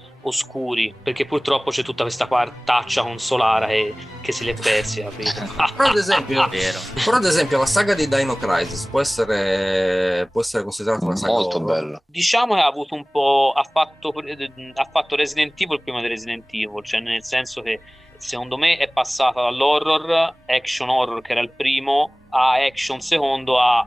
oscuri perché purtroppo c'è tutta questa quartaccia consolare che, che se è persi però, ad esempio, però ad esempio la saga di Dino Crisis può essere, può essere considerata una saga molto bella. Diciamo che ha avuto un po' ha fatto, ha fatto Resident Evil prima di Resident Evil cioè nel senso che secondo me è passata dall'horror action horror che era il primo a action secondo a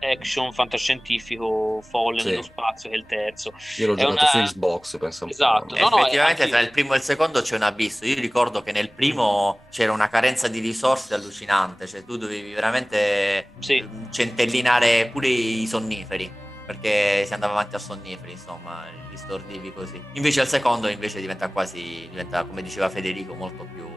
action fantascientifico folle sì. nello spazio che è il terzo io l'ho è giocato una... su Xbox penso esatto no, no, effettivamente anche... tra il primo e il secondo c'è un abisso io ricordo che nel primo c'era una carenza di risorse allucinante cioè tu dovevi veramente sì. centellinare pure i sonniferi perché si andava avanti a sonniferi, insomma, li stordivi così. Invece al secondo invece diventa quasi, diventa, come diceva Federico, molto più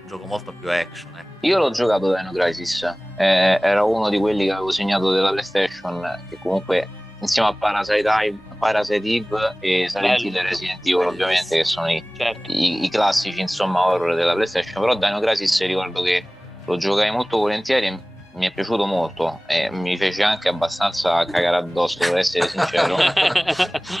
gioco molto più action. Eh. Io l'ho giocato Dino Crisis, eh, era uno di quelli che avevo segnato della PlayStation, che comunque insieme a Parasite, Eve, Parasite Eve e Silent Hill e Resident Evil ovviamente che sono i, certo. i, i, classici insomma horror della PlayStation, però Dino Crisis ricordo che lo giocai molto volentieri mi è piaciuto molto e mi fece anche abbastanza cagare addosso, per essere sincero,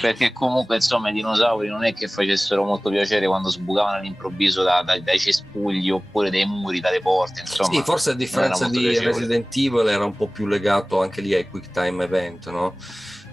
perché comunque insomma i dinosauri non è che facessero molto piacere quando sbucavano all'improvviso da, da, dai cespugli oppure dai muri, dalle porte, insomma. Sì, forse a differenza di piacevole. Resident Evil era un po' più legato anche lì ai quick time event, no?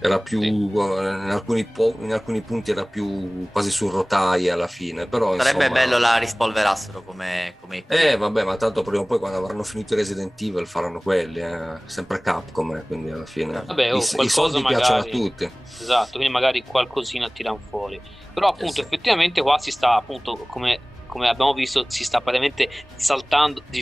Era più sì. in, alcuni po- in, alcuni punti era più quasi su rotaie alla fine però sarebbe insomma, bello la rispolverassero come, come eh vabbè ma tanto prima o poi quando avranno finito i Resident Evil faranno quelli eh. sempre Capcom eh, quindi alla fine vabbè, oh, I, i, soldi magari, piacciono a tutti esatto quindi magari qualcosina tirano fuori però appunto eh sì. effettivamente qua si sta appunto come come abbiamo visto si sta praticamente saltando di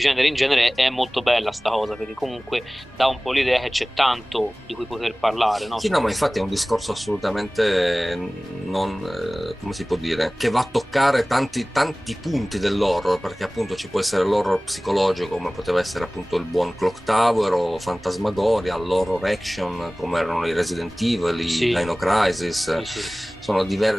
genere in genere è molto bella sta cosa perché comunque dà un po' l'idea che c'è tanto di cui poter parlare no? sì no ma infatti è un discorso assolutamente non eh, come si può dire che va a toccare tanti, tanti punti dell'horror perché appunto ci può essere l'horror psicologico come poteva essere appunto il buon Clock Tower o Fantasmagoria l'horror action come erano i Resident Evil i sì. Dino Crisis sì, sì sono, diver-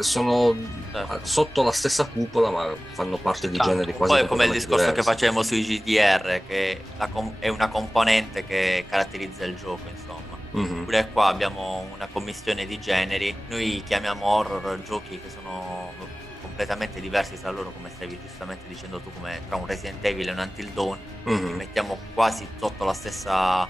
sono certo. sotto la stessa cupola ma fanno parte di generi quasi poi come il discorso diversi. che facevamo sui GDR che com- è una componente che caratterizza il gioco insomma mm-hmm. pure qua abbiamo una commissione di generi noi chiamiamo horror giochi che sono completamente diversi tra loro come stavi giustamente dicendo tu come tra un Resident Evil e un Until Dawn mm-hmm. li mettiamo quasi sotto la stessa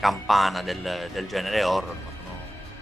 campana del, del genere horror ma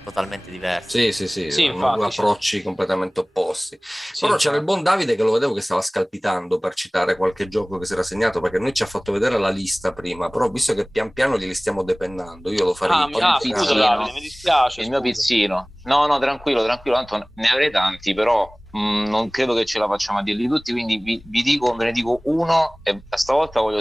totalmente diversi. Sì, sì, sì, sì infatti, due approcci c'è. completamente opposti. Sì, Però c'era il buon Davide che lo vedevo che stava scalpitando per citare qualche gioco che si era segnato, perché noi ci ha fatto vedere la lista prima, però visto che pian piano glieli stiamo depennando, io lo farei. Ah, mi, ah scusa Davide, mi dispiace. Il scusa. mio pizzino. No, no, tranquillo, tranquillo, tanto ne avrei tanti, però mh, mm, non credo che ce la facciamo a dirli tutti, quindi vi, vi dico, ve ne dico uno e stavolta voglio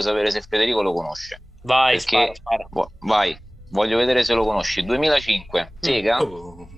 sapere se Federico lo conosce. Vai, perché, spara, spara. vai, voglio vedere se lo conosci. 2005, Sega, oh.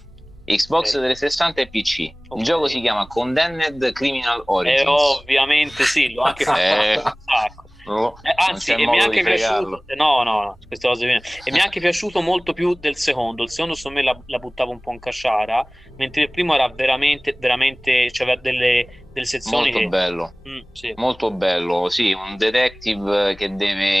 Xbox 360 e PC. Il okay. gioco si chiama Condemned Criminal Origins. Eh, ovviamente sì, l'ho anche fatto eh. un sacco. No, eh, anzi, e mi è anche piaciuto. No, no, no, queste cose viene. E mi è anche piaciuto molto più del secondo. Il secondo, secondo me, la, la buttava un po' in casciara, mentre il primo era veramente, veramente. Cioè, aveva delle, delle sezioni. Molto che... bello. Mm, sì. Molto bello, sì. Un detective che deve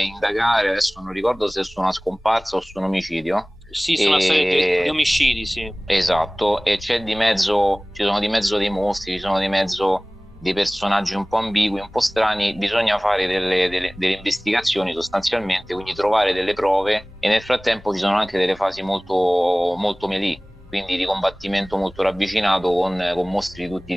indagare. Adesso non ricordo se su una scomparsa o su un omicidio. Sì, sono una serie di omicidi, sì. Esatto, e c'è di mezzo, ci sono di mezzo dei mostri, ci sono di mezzo dei personaggi un po' ambigui, un po' strani, bisogna fare delle, delle, delle, investigazioni sostanzialmente, quindi trovare delle prove e nel frattempo ci sono anche delle fasi molto, molto melee, quindi di combattimento molto ravvicinato con, con mostri di tutti i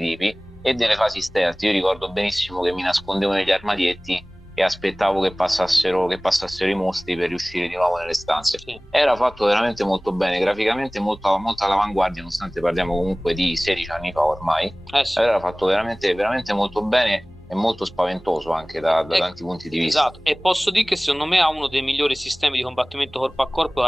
tipi e delle fasi stealth. Io ricordo benissimo che mi nascondevo negli armadietti e aspettavo che passassero, che passassero i mostri per riuscire di nuovo nelle stanze. Era fatto veramente molto bene, graficamente molto, molto all'avanguardia, nonostante parliamo comunque di 16 anni fa ormai. Eh sì. Era fatto veramente, veramente molto bene e molto spaventoso anche da, da e, tanti punti di vista. Esatto, e posso dire che secondo me ha uno dei migliori sistemi di combattimento corpo a corpo che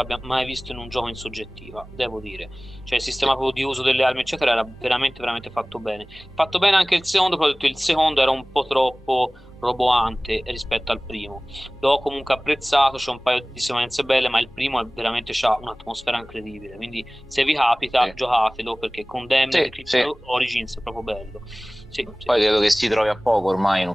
abbia mai visto in un gioco in soggettiva, devo dire. Cioè il sistema proprio di uso delle armi eccetera era veramente veramente fatto bene. Fatto bene anche il secondo, però ho detto il secondo era un po' troppo roboante rispetto al primo. L'ho comunque apprezzato, c'è un paio di sequenze belle, ma il primo è veramente ha un'atmosfera incredibile. Quindi se vi capita, sì. giocatelo perché Condemned sì, sì. Origins è proprio bello. Sì, poi credo che si trovi a poco ormai, non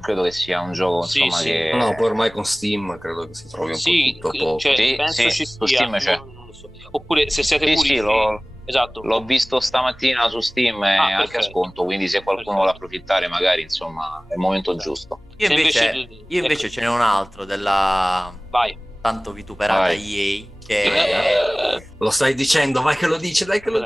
credo che sia un gioco insomma, sì. che... No, poi ormai con Steam credo che si trovi un sì, po' tutto cioè, sì, penso ci sia, Steam c'è. So. Oppure se siete sì, puristi, lo... Esatto. L'ho visto stamattina su Steam e ah, anche a sconto, quindi se qualcuno perfetto. vuole approfittare magari insomma è il momento esatto. giusto. Io invece, invece, io invece ecco. ce n'è un altro della Vai. tanto vituperata vai. EA che eh. lo stai dicendo, vai che lo dice, dai che lo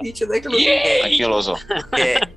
dice, dai che lo dice. Anch'io lo so. Che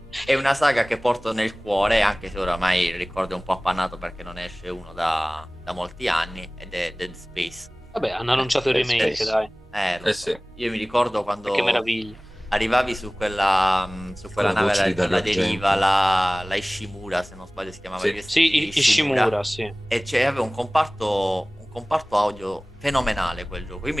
è una saga che porto nel cuore, anche se oramai il ricordo è un po' appannato perché non esce uno da, da molti anni, ed è Dead Space. Vabbè, hanno annunciato il remake, Space. dai. Eh, eh sì. Io mi ricordo quando... Che meraviglia. Arrivavi su quella, mm, su quella nave la, la deriva, la, la, Ishimura, se non sbaglio si chiamava. Sì, sì Ishimura, Ishimura, sì. E c'era un comparto, un comparto audio fenomenale quel gioco. Io mi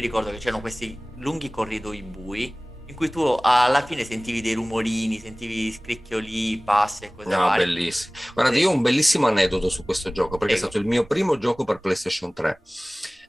ricordo che c'erano questi lunghi corridoi bui in cui tu alla fine sentivi dei rumorini, sentivi scricchioli, passi e cose no, varie. bellissimo. Guarda, io ho un bellissimo aneddoto su questo gioco perché Ego. è stato il mio primo gioco per PlayStation 3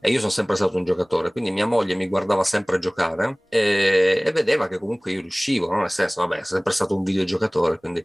e io sono sempre stato un giocatore, quindi mia moglie mi guardava sempre giocare e, e vedeva che comunque io riuscivo, no? nel senso, vabbè, sono sempre stato un videogiocatore, quindi...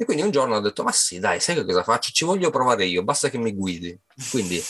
E quindi un giorno ho detto, ma sì, dai, sai che cosa faccio? Ci voglio provare io, basta che mi guidi. Quindi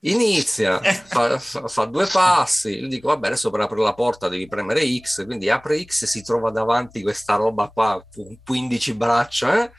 inizia, fa, fa, due passi, gli dico vabbè adesso per aprire la porta devi premere X, quindi apre X e si trova davanti questa roba qua, 15 braccia, eh?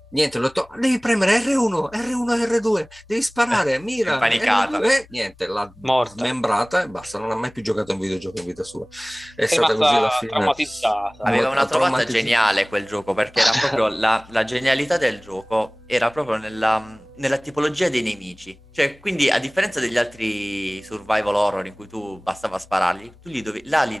Niente, ho detto, devi premere R1, R1, R2, devi sparare, mira. panicata. R2, niente, l'ha Morta. smembrata e basta, non ha mai più giocato un videogioco in vita sua. È, è stata così la fine. Traumatizzata. Aveva una trovata geniale quel gioco, perché era proprio la, la genialità del gioco, era proprio nella, nella tipologia dei nemici. Cioè, quindi a differenza degli altri survival horror in cui tu bastava spararli, tu li dovevi, là li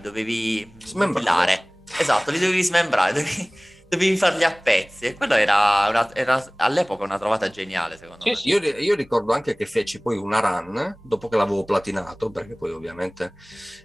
dovevi smembrare. Esatto, li dovevi smembrare, dovevi dovevi farli a pezzi. E quello era, una, era, all'epoca una trovata geniale, secondo sì, me. Sì. Io, io, ricordo anche che feci poi una run dopo che l'avevo platinato, perché poi ovviamente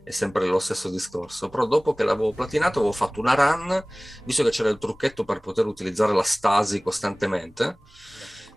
è sempre lo stesso discorso. Però dopo che l'avevo platinato, avevo fatto una run, visto che c'era il trucchetto per poter utilizzare la stasi costantemente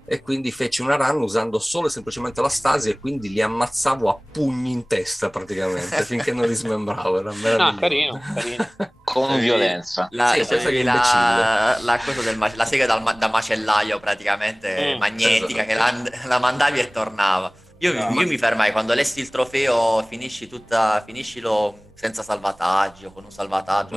e quindi feci una run usando solo e semplicemente la stasi e quindi li ammazzavo a pugni in testa praticamente finché non li smembravo era meraviglioso ah, carino, carino. con violenza. La, sì, la, la, cosa del, la sega dal, da macellaio praticamente mm, magnetica esatto. che la, la, mandavi e tornava. Io, no, io ma... mi fermai quando lessi il trofeo finisci tutta finiscilo senza salvataggio con un salvataggio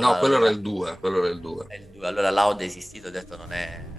no quello era il 2 quello era il 2 allora là ho desistito ho detto non è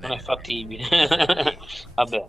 non è fattibile. Vabbè.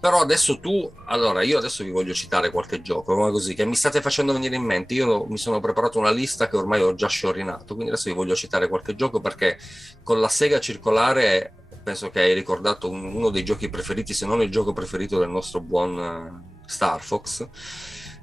Però adesso tu, allora io adesso vi voglio citare qualche gioco, come così, che mi state facendo venire in mente. Io mi sono preparato una lista che ormai ho già sciorinato, quindi adesso vi voglio citare qualche gioco perché con la Sega circolare penso che hai ricordato uno dei giochi preferiti, se non il gioco preferito del nostro buon eh, Star Fox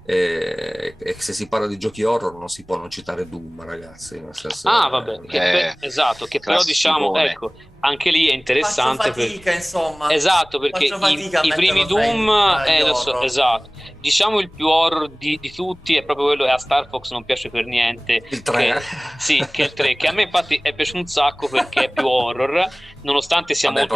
e, e, se si parla di giochi horror non si può non citare Doom ragazzi nel senso, ah vabbè che eh, esatto che però diciamo ecco anche lì è interessante Faccio fatica, per... insomma. Esatto perché i, i primi Doom eh, lo so, esatto. Diciamo il più horror di, di, tutti è proprio quello che a Star Fox non piace per niente il 3 che, sì che è il 3 che a me infatti è piaciuto un sacco perché è più horror nonostante sia Vabbè, molto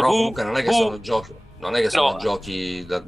però comunque non è che sono giochi non è che sono giochi da,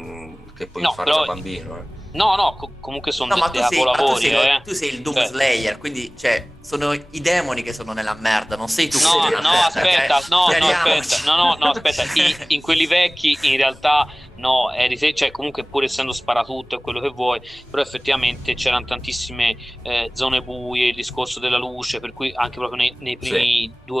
che puoi no, fare da bambino eh No, no, co- comunque sono no, dei capolavori. Tu sei, eh. tu sei il Doom cioè. Slayer, quindi cioè, sono i demoni che sono nella merda, non sei tu. No, no, aspetta, okay? no, no, aspetta, no, no, no, aspetta. I, in quelli vecchi in realtà no, eri te, cioè comunque pur essendo sparatutto e quello che vuoi, però effettivamente c'erano tantissime eh, zone buie, il discorso della luce, per cui anche proprio nei, nei primi sì. due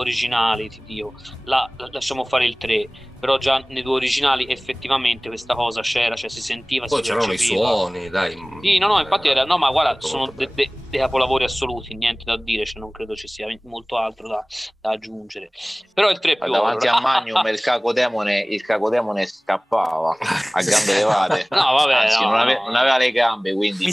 originali, ti dico, la, lasciamo fare il 3 però già nei due originali effettivamente questa cosa c'era, cioè si sentiva. Poi si c'erano i suoni, dai. Sì, no, no, infatti era, no, ma guarda, sono dei de, de capolavori assoluti, niente da dire, cioè non credo ci sia molto altro da, da aggiungere. Però il 3 è più Davanti a Magnum il cacodemone, il cacodemone scappava a gambe levate. no, vabbè, Anzi, no, non, ave, non, aveva le gambe, quindi... Mi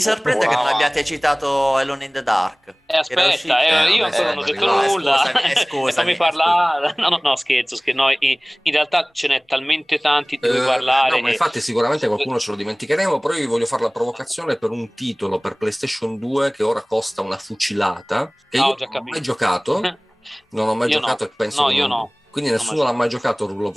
sorprende volava. che non abbiate citato Alone in the Dark. Eh, aspetta, eh, io ancora non ho detto no, nulla. Scusami, scusami, Fammi parlare. No, no, no, scherzo, scherzo. No, in, in realtà ce n'è talmente tanti di cui eh, parlare. No, ma infatti sicuramente qualcuno ce lo dimenticheremo, però io vi voglio fare la provocazione per un titolo per PlayStation 2 che ora costa una fucilata, che no, io non ho mai giocato, non ho mai io giocato no. e penso... No, io non... no. Quindi nessuno l'ha mai giocato Rule of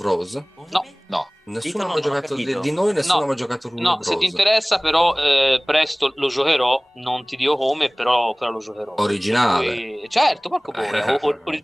Rose? No. No, nessuno ha mai giocato di, di, noi, nessuno no, ha mai giocato Rule no, of Rose. se ti interessa però eh, presto lo giocherò, non ti dico come, però, però lo giocherò. Originale. Cui, certo, porco pure. Eh. O, o, o,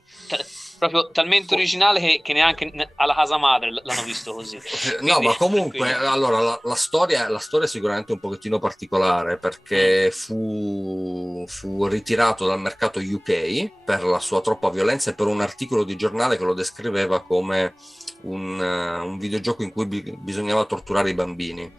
proprio talmente originale che, che, neanche alla casa madre l'hanno visto così. Quindi, no, ma comunque, allora, la, la, storia, la storia è sicuramente un pochettino particolare perché fu, fu ritirato dal mercato UK per la sua troppa violenza e per un articolo di giornale che lo descriveva come un, uh, un videogioco in cui bi- bisognava torturare i bambini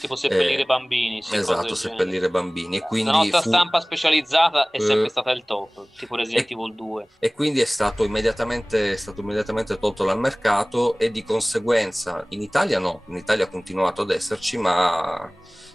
tipo seppellire eh, bambini. Sì, esatto, seppellire bambini. E quindi la nostra fu, stampa specializzata è sempre eh, stata il top, tipo Resident Evil 2. E quindi è stato, immediatamente, è stato immediatamente tolto dal mercato e di conseguenza in Italia no, in Italia ha continuato ad esserci, ma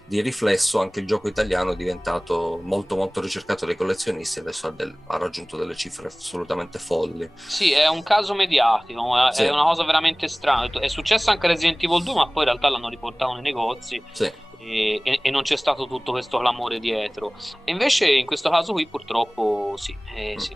di riflesso anche il gioco italiano è diventato molto molto ricercato dai collezionisti e adesso ha, del, ha, raggiunto delle cifre assolutamente folli. Sì, è un caso mediatico, è, sì. una cosa veramente strana. È successo anche Resident Evil 2, ma poi in realtà l'hanno riportato nei negozi. Sì. E, e, e, non c'è stato tutto questo clamore dietro. E invece in questo caso qui purtroppo sì, eh, mm. sì.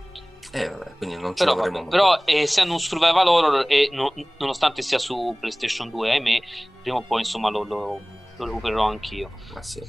Eh, vabbè, quindi non ce però, l'avremo però essendo un survival horror e no, nonostante sia su PlayStation 2 ahimè prima o poi insomma lo, lo lo recupererò anch'io. Ma sì.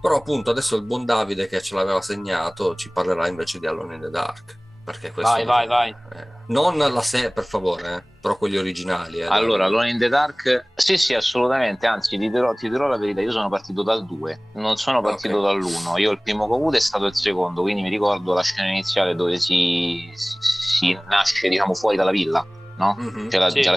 Però appunto adesso il buon Davide che ce l'aveva segnato ci parlerà invece di Alone in the Dark. Perché questo vai, vai, vai. Eh, non la serie, per favore, eh, però quelli originali. Eh, allora, Alone in the Dark, sì, sì, assolutamente. Anzi, ti dirò, ti dirò la verità: io sono partito dal 2, non sono partito okay. dall'1. Io il primo che ho avuto è stato il secondo, quindi mi ricordo la scena iniziale dove si, si, si nasce, diciamo, fuori dalla villa no? Mm-hmm, c'è, la, sì. c'è, la,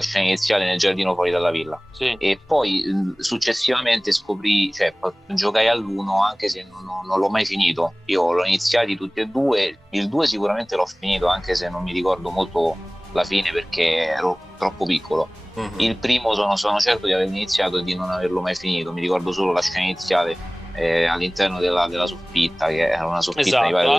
scena iniziale nel giardino fuori dalla villa. Sì. E poi successivamente scoprì, cioè giocai all'uno anche se non, non, non, l'ho mai finito. Io l'ho iniziati tutti e due, il 2 sicuramente l'ho finito anche se non mi ricordo molto la fine perché ero troppo piccolo. Mm-hmm. Il primo sono, sono certo di aver iniziato e di non averlo mai finito, mi ricordo solo la scena iniziale eh, all'interno della, della, soffitta, che era una soffitta, esatto, mi pare dove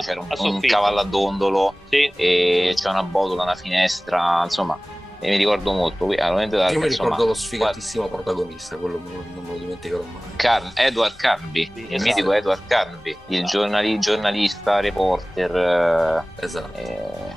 c'era un, un cavallo a dondolo sì. e c'è una botola, una finestra, insomma e mi ricordo molto. Io mi ricordo insomma, lo sfigatissimo guarda, protagonista, quello non, me lo dimenticherò mai. Car- Edward Carby, sì, il esatto. mitico Edward Carby, il giornali- giornalista, reporter. Eh, esatto. Eh,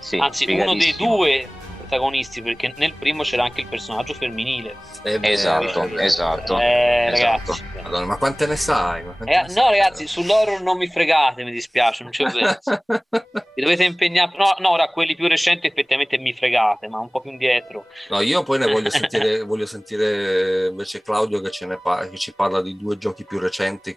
sì, Anzi, uno dei due protagonisti perché nel primo c'era anche il personaggio femminile. Eh, esatto, eh, esatto. Eh, esatto. Ragazzi, Madonna, ma quante ne sai? Quante eh, ne no, sai? ragazzi, sull'horror non mi fregate, mi dispiace, non c'è Vi dovete impegnare. No, no, ora quelli più recenti effettivamente mi fregate, ma un po' più indietro. No, io poi ne voglio sentire, voglio sentire invece Claudio che, ce ne pa- che ci parla di due giochi più recenti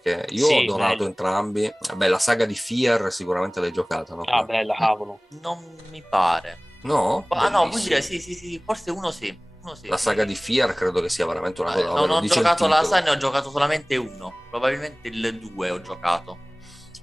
che io sì, ho adorato bello. entrambi. Vabbè, la saga di Fear sicuramente l'hai giocata, no? Ah, bella, cavolo. Non mi pare. No? Ah no, vuol dire sì, sì, sì, forse uno sì. No, sì, la saga sì. di Fear credo che sia veramente una cosa. non ho giocato la saga, ne ho giocato solamente uno. Probabilmente il 2 ho giocato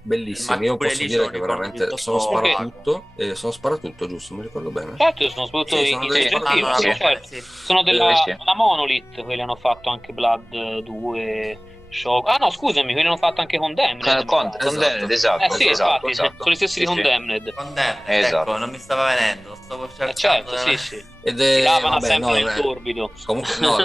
bellissimi. Io posso dire che veramente sono sparatutto. Eh, sono sparatutto, giusto? Mi ricordo bene. Certo, sono sparatutto sì, sono, dei... ah, sì, certo. sono della, della Monolith. Quelli hanno fatto anche Blood 2. Shock. Ah no, scusami, quelli hanno fatto anche Condemned. Eh, con, Condemned, esatto. Eh sì, esatto, infatti, esatto. sono gli stessi sì, di Condemned. Condemned, esatto. ecco, non mi stava venendo, stavo cercando. Eh certo, sì, sì. Ed è... Si lavano vabbè, sempre no, nel torbido. Comunque, no.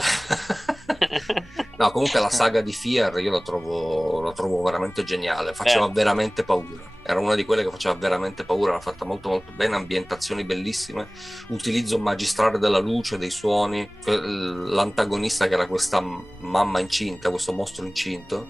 No, comunque la saga di Fear io la trovo, la trovo veramente geniale, faceva eh. veramente paura. Era una di quelle che faceva veramente paura, l'ha fatta molto molto bene, ambientazioni bellissime, utilizzo magistrale della luce, dei suoni, l'antagonista che era questa mamma incinta, questo mostro incinto.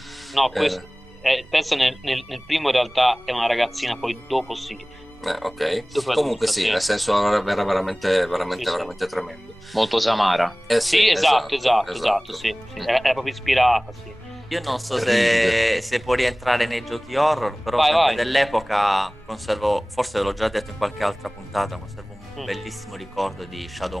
No, questo, eh. Eh, penso nel, nel, nel primo in realtà è una ragazzina, poi dopo sì eh, ok. Comunque sì, nel senso era veramente, veramente, sì, veramente sì. tremendo. Molto Samara. Eh, sì, sì esatto, esatto, esatto, esatto, sì. sì. Era, era, proprio ispirata, sì. Io non so se, se, può rientrare nei giochi horror, però vai, vai. dell'epoca conservo, forse l'ho già detto in qualche altra puntata, conservo un mm. bellissimo ricordo di Shadow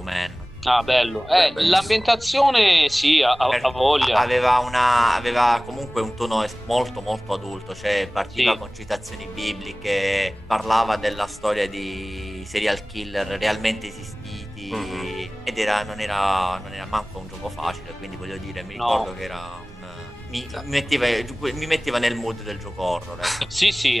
Man Ah, bello. Eh, l'ambientazione sì, ha, ha voglia. Aveva, una, aveva, comunque un tono molto molto adulto, cioè partiva sì. con citazioni bibliche, parlava della storia di serial killer realmente esistiti mm-hmm. ed era, non, era, non era manco un gioco facile, quindi voglio dire, mi ricordo no. che era un... Mi, mi, metteva, mi, metteva, nel mood del gioco horror. Eh. sì, sì,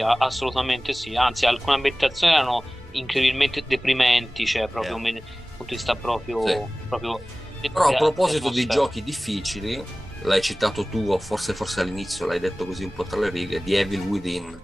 assolutamente sì. Anzi, alcune ambientazioni erano incredibilmente deprimenti, cioè proprio... Yeah punto di vista proprio... Sì. proprio Però a proposito di giochi difficili, l'hai citato tu, o forse, forse all'inizio l'hai detto così un po' tra le righe, di Evil Within.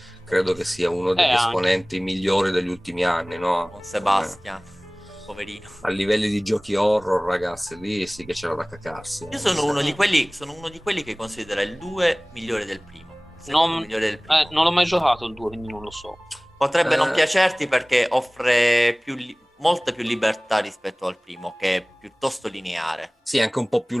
Credo che sia uno degli eh, esponenti anche. migliori degli ultimi anni, no? Sebastian. Eh poverino. A livelli di giochi horror, ragazzi, lì sì che c'era da cacarsi. Io sono uno, di quelli, sono uno di quelli che considera il 2 migliore del primo. Non, migliore del primo. Eh, non l'ho mai giocato il 2, quindi non lo so. Potrebbe eh... non piacerti perché offre più, molta più libertà rispetto al primo, che è piuttosto lineare. Sì, anche un po' più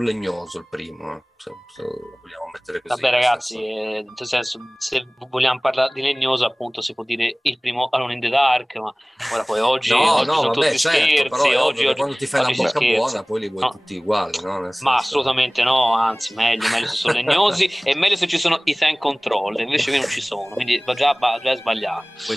legnoso il primo, eh, se, se vogliamo mettere così. Vabbè ragazzi, eh, senso, se vogliamo parlare di legnoso appunto si può dire il primo Alone in the Dark, ma ora poi oggi, no, oggi no, sono vabbè, tutti certo, scherzi, però oggi, oggi, quando ti fai la bocca buona poi li vuoi no. tutti uguali, no? Ma assolutamente no, anzi meglio, meglio se sono legnosi e meglio se ci sono i tank control, invece qui non ci sono, quindi già, già è sbagliato. Puoi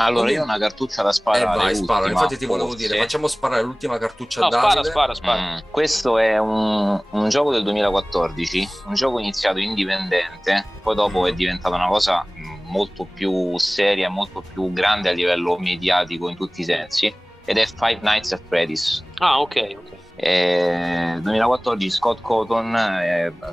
Allora, io ho una cartuccia da sparare. Eh vai, spara. Infatti ti volevo dire, facciamo sparare l'ultima cartuccia no, da spara, spara, spara. Mm. Questo è un, un, gioco del 2014, un gioco iniziato indipendente, poi dopo mm. è diventata una cosa molto più seria, molto più grande a livello mediatico in tutti i sensi, ed è Five Nights at Freddy's. Ah, ok, ok. Eh, 2014 Scott Cotton, eh,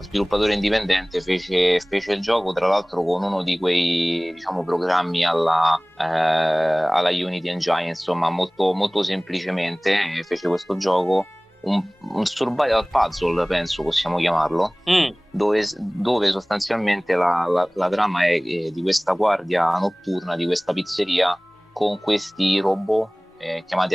sviluppatore indipendente, fece, fece, il gioco tra l'altro con uno di quei diciamo, programmi alla, eh, alla Unity Engine, insomma molto, molto semplicemente fece questo gioco un, un, survival puzzle, penso possiamo chiamarlo, mm. dove, dove, sostanzialmente la, la, la trama è, è, di questa guardia notturna di questa pizzeria con questi robot eh, chiamati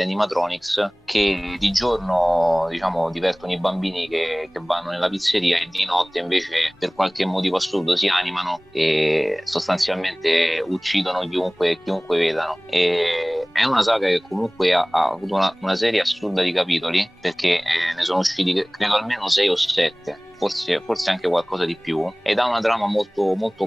animatronics che di giorno diciamo divertono i bambini che, che, vanno nella pizzeria e di notte invece per qualche motivo assurdo si animano e sostanzialmente uccidono chiunque, chiunque vedano. E è una saga che comunque ha, ha avuto una, una, serie assurda di capitoli perché eh, ne sono usciti credo almeno 6 o 7 Forse, forse, anche qualcosa di più ed ha una trama molto, molto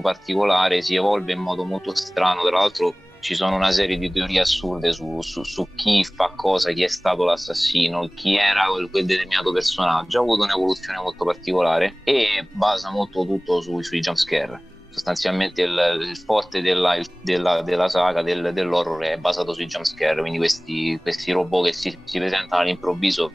particolare, si evolve in modo molto strano, tra l'altro ci sono una serie di teorie assurde su, su, su, chi fa cosa, chi è stato l'assassino, chi era quel, determinato personaggio. Ha avuto un'evoluzione molto particolare e basa molto tutto su, sui jumpscare. Sostanzialmente il, il forte della, il, della, della saga del, dell'horror è basato sui jumpscare, quindi questi, questi robot che si, si presentano all'improvviso,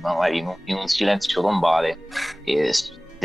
magari in un, in un silenzio tombale, e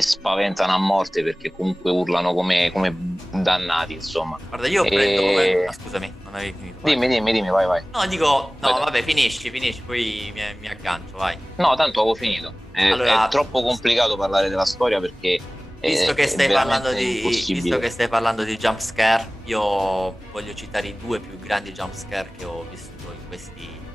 spaventano a morte perché comunque urlano come, come dannati, insomma. Guarda, io prendo come... Ah, scusami, non avevi finito. Vai. Dimmi, dimmi, dimmi, vai, vai. No, dico, no, vai, vabbè, finisci, finisci, poi mi, mi, aggancio, vai. No, tanto avevo finito. È, allora, è troppo complicato parlare della storia perché... Visto che, stai parlando di, visto che stai parlando di jump scare, io voglio citare i due più grandi jump scare che ho vissuto in questi,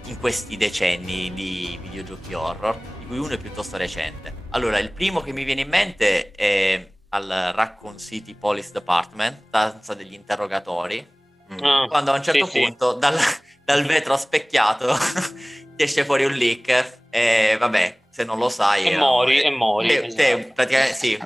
in questi decenni di videogiochi horror cui uno è piuttosto recente. Allora, il primo che mi viene in mente è al Raccoon City Police Department, stanza degli interrogatori, Mm. Quando a un certo sì, punto sì. Dal, dal, vetro specchiato ti esce fuori un leak e vabbè, se non lo sai... E mori, e mori. Te, esatto. te praticamente sì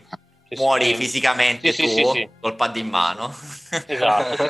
muori sì. fisicamente sì, tu col pad in mano. Esatto.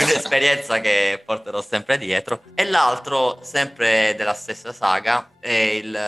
un'esperienza che porterò sempre dietro. E l'altro, sempre della stessa saga, è il,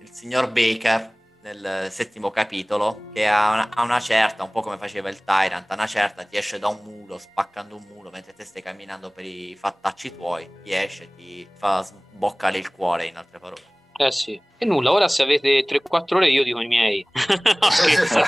il signor Baker nel settimo capitolo, che a una, a una, certa, un po' come faceva il Tyrant, a una certa ti esce da un muro, spaccando un muro, mentre te stai camminando per i fattacci tuoi, ti esce, ti fa sboccare il cuore, in altre parole. Eh sì. E nulla, ora se avete 3-4 ore io dico i miei. no, scherzo.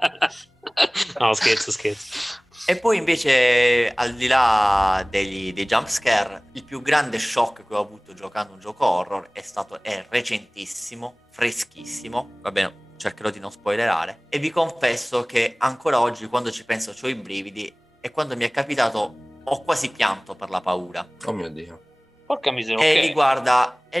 no, scherzo, scherzo. E poi invece, al di là degli, dei jumpscare, il più grande shock che ho avuto giocando un gioco horror è stato è recentissimo, freschissimo. Va bene, cercherò di non spoilerare. E vi confesso che ancora oggi, quando ci penso, ho i brividi. E quando mi è capitato, ho quasi pianto per la paura. Oh mio dio. Porca miseria. E, okay. riguarda, e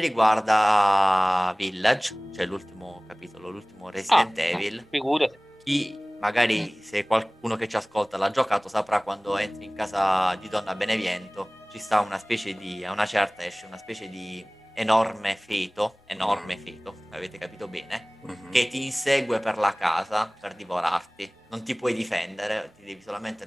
riguarda Village, cioè l'ultimo capitolo, l'ultimo Resident ah, Evil. Figurati. Chi magari se qualcuno che ci ascolta l'ha giocato saprà quando entri in casa di Donna Beneviento ci sta una specie di, a una certa esce una specie di enorme feto, enorme mm. feto, avete capito bene, mm-hmm. che ti insegue per la casa per divorarti. Non ti puoi difendere, ti devi solamente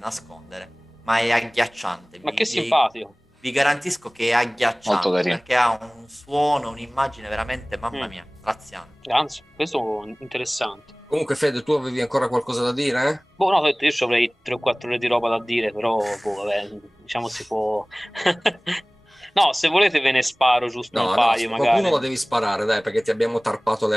nascondere, ma è agghiacciante. Ma vi, che simpatico. Vi, garantisco che è agghiacciante perché ha un suono, un'immagine veramente, mamma mm. mia, straziante. Anzi, questo è interessante. Comunque, Fede, tu avevi ancora qualcosa da dire? Eh? Boh, no, io avrei 3 o 4 ore di roba da dire, però, boh, vabbè, diciamo si può. No, se volete ve ne sparo giusto no, un paio. No, magari. qualcuno lo devi sparare, dai, perché ti abbiamo tarpato le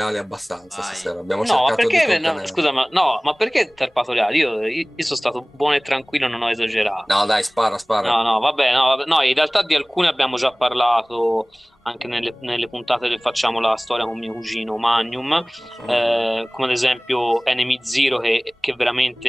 ali abbastanza Vai. stasera. Abbiamo no, ma perché, no, scusa, ma, no, ma perché tarpato le ali? Io, io, sono stato buono e tranquillo, non ho esagerato. No, dai, spara, spara. No, no, vabbè, no, vabbè, no in realtà di alcune abbiamo già parlato anche nelle, nelle puntate che facciamo la storia con mio cugino Magnum, mm. eh, come ad esempio Enemy Zero, che, che veramente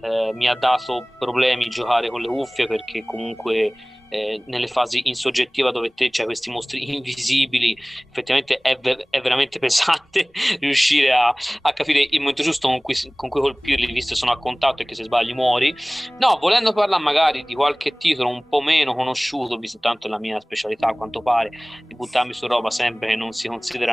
eh, mi ha dato problemi giocare con le cuffie perché comunque eh, nelle fasi in soggettiva dove te c'è questi mostri invisibili effettivamente è, ver- è veramente pesante riuscire a, a, capire il momento giusto con cui, con cui colpirli visto che sono a contatto e che se sbagli muori. No volendo parlare magari di qualche titolo un po' meno conosciuto visto tanto la mia specialità a quanto pare di buttarmi su roba sempre che non si considera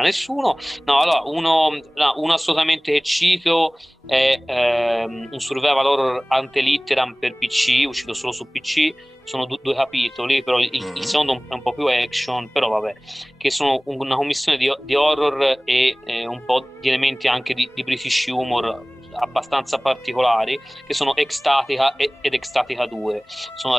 nessuno. No allora uno, no, uno assolutamente che cito è ehm, un survival horror ante litteram per PC uscito solo su PC sono due, due capitoli, però il, mm-hmm. il, secondo è un po' più action, però vabbè, che sono una commissione di, di horror e eh, un po' di elementi anche di, di British humor abbastanza particolari che sono Ecstatica ed Ecstatica 2 sono,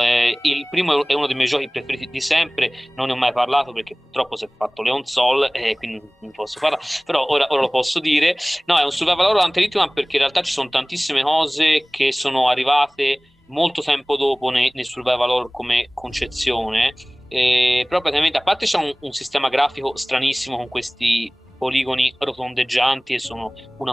eh, il primo è uno dei miei giochi preferiti di sempre non ne ho mai parlato perché purtroppo si è fatto Leon Sol e eh, quindi non posso parlare però ora, ora, lo posso dire no è un survival horror anti perché in realtà ci sono tantissime cose che sono arrivate molto tempo dopo nel, nel survival horror come concezione. E, però praticamente a parte c'è un, un sistema grafico stranissimo con questi poligoni rotondeggianti e sono una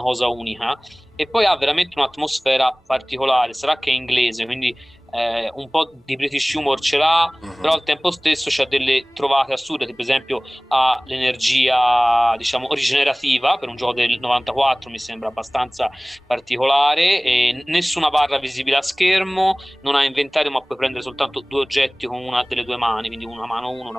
cosa unica e poi ha veramente un'atmosfera particolare sarà che è inglese quindi eh, un po' di British humor ce l'ha, uh-huh. però al tempo stesso c'ha delle trovate assurde, per esempio ha l'energia diciamo rigenerativa per un gioco del 94 mi sembra abbastanza particolare e nessuna barra visibile a schermo, non ha inventario ma puoi prendere soltanto due oggetti con una delle due mani, quindi una mano uno, una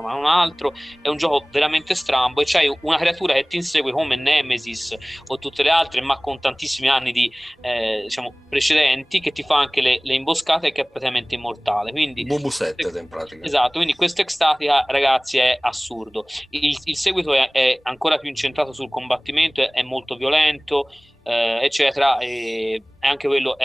mano un altro, è un gioco veramente strambo e c'hai una creatura che ti insegue come Nemesis o tutte le altre ma con tantissimi anni di eh, diciamo precedenti che ti fa anche le, le imboscate che praticamente immortale. Quindi, Bubu 7 in pratica. Esatto, quindi questo Extatica, ragazzi, è assurdo. Il, il seguito è, è, ancora più incentrato sul combattimento, è, è molto violento, eh, eccetera, e anche quello è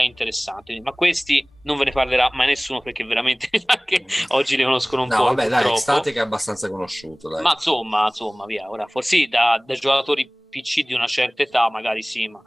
interessante. Ma questi non ve ne parlerà mai nessuno perché veramente anche oggi li conoscono un no, po'. Vabbè, dai, Extatica è abbastanza conosciuto. Dai. Ma insomma, insomma, via. Ora, forse da, da giocatori PC di una certa età, magari sì, ma...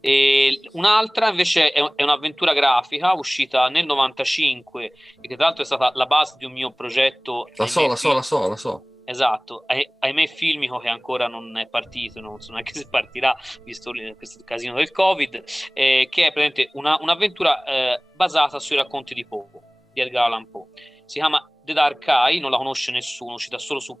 E un'altra invece è, è, un'avventura grafica uscita nel 95 e che tra l'altro è stata la base di un mio progetto. La so, la so, la so, la so. Esatto, ahimè filmico che ancora non è partito, non so neanche se partirà, visto questo casino del Covid, eh, che è praticamente una, un'avventura eh, basata sui racconti di Poe, di Edgar Allan Poe. Si chiama The Dark Eye, non la conosce nessuno, uscita solo su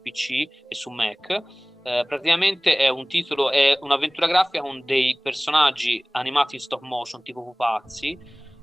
PC e su Mac eh, praticamente è un titolo, è un'avventura grafica con dei personaggi animati in stop motion tipo pupazzi.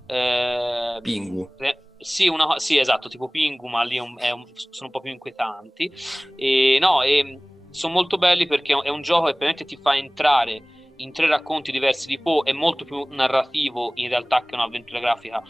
Eh, Pingu. Sì, una, sì, esatto, tipo Pingu, ma lì un, un, sono un po' più inquietanti. E, no, e, sono molto belli perché è un gioco che veramente ti fa entrare in tre racconti diversi di Poe, è molto più narrativo in realtà che un'avventura grafica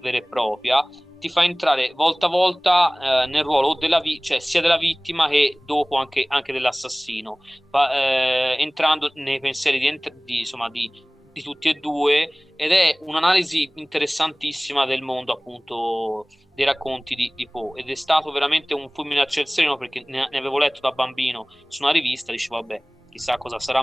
vera e propria ti fa entrare volta a volta eh, nel ruolo della vi- cioè sia della vittima che dopo anche, anche dell'assassino, fa, eh, entrando nei pensieri di, ent- di, insomma, di, di, tutti e due ed è un'analisi interessantissima del mondo appunto dei racconti di, di Poe. Ed è stato veramente un fulmine a ciel sereno perché ne, ne, avevo letto da bambino su una rivista, dicevo vabbè chissà cosa sarà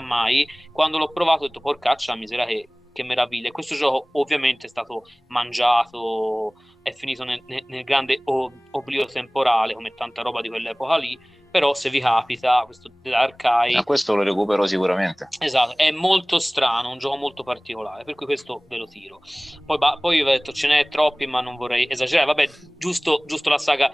mai, quando l'ho provato ho detto porcaccia la misera che che meraviglia. Questo gioco ovviamente è stato mangiato, è finito nel, nel grande oblio temporale, come tanta roba di quell'epoca lì, però se vi capita questo dell'Arcai a questo lo recupero sicuramente. Esatto è molto strano un gioco molto particolare per cui questo ve lo tiro. Poi, poi ho detto ce n'è troppi ma non vorrei esagerare. Vabbè giusto, giusto la saga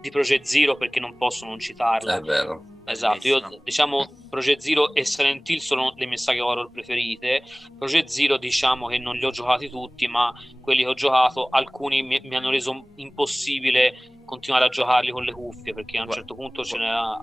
di Project Zero perché non posso non citarla. È vero Esatto, io diciamo Project Zero e Silent Hill sono le mie saghe horror preferite. Project Zero diciamo che non li ho giocati tutti, ma quelli che ho giocato, alcuni mi, mi hanno reso impossibile continuare a giocarli con le cuffie perché a un certo punto ce n'era,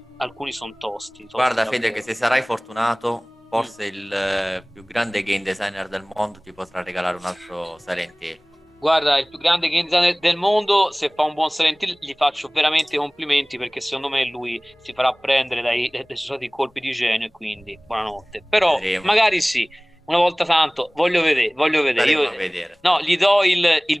alcuni sono tosti, tosti. Guarda Fede che se sarai fortunato, forse mm. il eh, più grande game designer del mondo ti potrà regalare un altro Silent Hill. Guarda, il più grande designer del mondo, se fa un buon Silent Hill gli faccio veramente complimenti perché secondo me lui si farà prendere dai, dai suoi stati colpi di genio e quindi buonanotte. Però Vedremo. magari sì, una volta tanto voglio vedere, voglio vedere. Io, vedere. No, gli do il, il,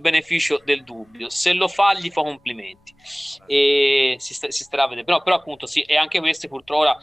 beneficio del dubbio. Se lo fa, gli fa complimenti. E si, sta, si starà a vedere. Però, però, appunto, sì, e anche queste purtroppo ora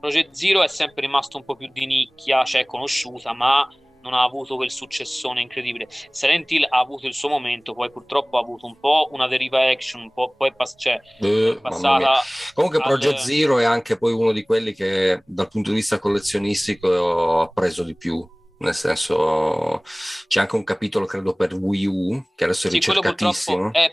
Project Zero è sempre rimasto un po' più di nicchia, cioè conosciuta, ma non ha avuto quel successone incredibile. Silent Hill ha avuto il suo momento, poi purtroppo ha avuto un po' una deriva action, un po' poi pass- cioè, eh, è passata. Comunque, Project al... Zero è anche poi uno di quelli che dal punto di vista collezionistico ha preso di più nel senso c'è anche un capitolo credo per Wii U che adesso è sì, ricercatissimo è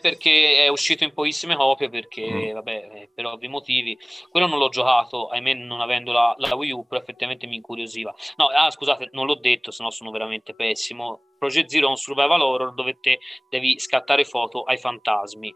perché è uscito in pochissime copie perché mm. vabbè eh, per ovvi motivi. Quello non l'ho giocato ahimè non avendo la, la Wii U però effettivamente mi incuriosiva. No ah scusate non l'ho detto se no sono veramente pessimo. Project Zero è un survival horror dove te devi scattare foto ai fantasmi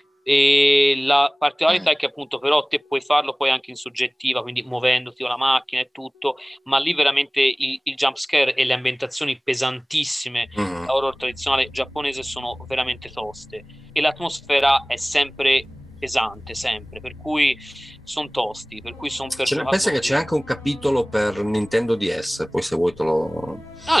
e la particolarità mm. è che appunto però te puoi farlo poi anche in soggettiva, quindi muovendoti con la macchina e tutto, ma lì veramente il, il jump scare e le ambientazioni pesantissime mm. horror tradizionale giapponese sono veramente toste e l'atmosfera è sempre pesante sempre, per cui sono tosti, per cui sono per Pensa che c'è anche un capitolo per Nintendo DS, poi se vuoi te lo... Ah,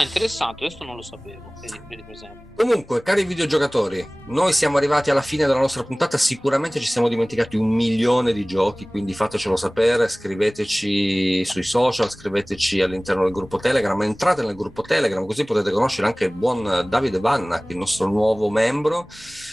interessante, questo non lo sapevo, vedi, vedi per esempio. Comunque, cari videogiocatori, noi siamo arrivati alla fine della nostra puntata, sicuramente ci siamo dimenticati un milione di giochi, quindi fatecelo sapere, scriveteci sui social, scriveteci all'interno del gruppo Telegram, entrate nel gruppo Telegram, così potete conoscere anche il buon Davide Vanna, il nostro nuovo membro,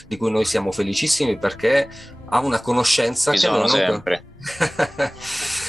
di cui noi siamo felicissimi perché ha una conoscenza Ci che non sempre.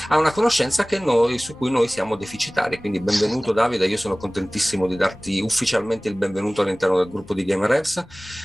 ha una conoscenza che noi, su cui noi siamo deficitari. Quindi benvenuto Davide, io sono contentissimo di darti ufficialmente il benvenuto all'interno del gruppo di Game Revs.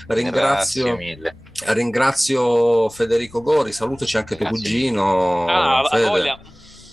Ringrazio, ringrazio Federico Gori, salutaci anche Grazie. tuo cugino. Ah, Fede. voglia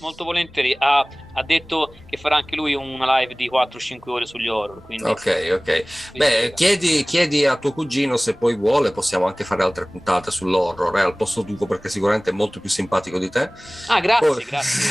molto volentieri. Ha, ha, detto che farà anche lui una live di 4-5 ore sugli horror. Quindi... Ok, ok. Beh, chiedi, chiedi, a tuo cugino se poi vuole, possiamo anche fare altre puntate sull'horror, eh, al posto tuo, perché sicuramente è molto più simpatico di te. Ah, grazie, poi... grazie.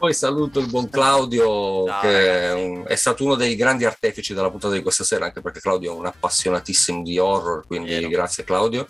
Poi saluto il buon Claudio, Ciao, che è, un, è, stato uno dei grandi artefici della puntata di questa sera, anche perché Claudio è un appassionatissimo di horror, quindi Vero. grazie Claudio.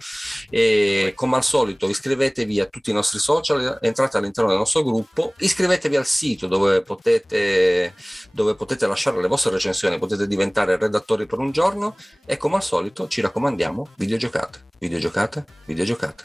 E come al solito iscrivetevi a tutti i nostri social, entrate all'interno del nostro gruppo, iscrivetevi al sito dove potete, dove potete lasciare le vostre recensioni, potete diventare redattori per un giorno e come al solito ci raccomandiamo, videogiocate, videogiocate, videogiocate.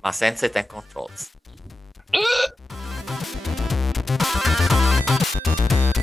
Ma senza i tank controls. どっちだ?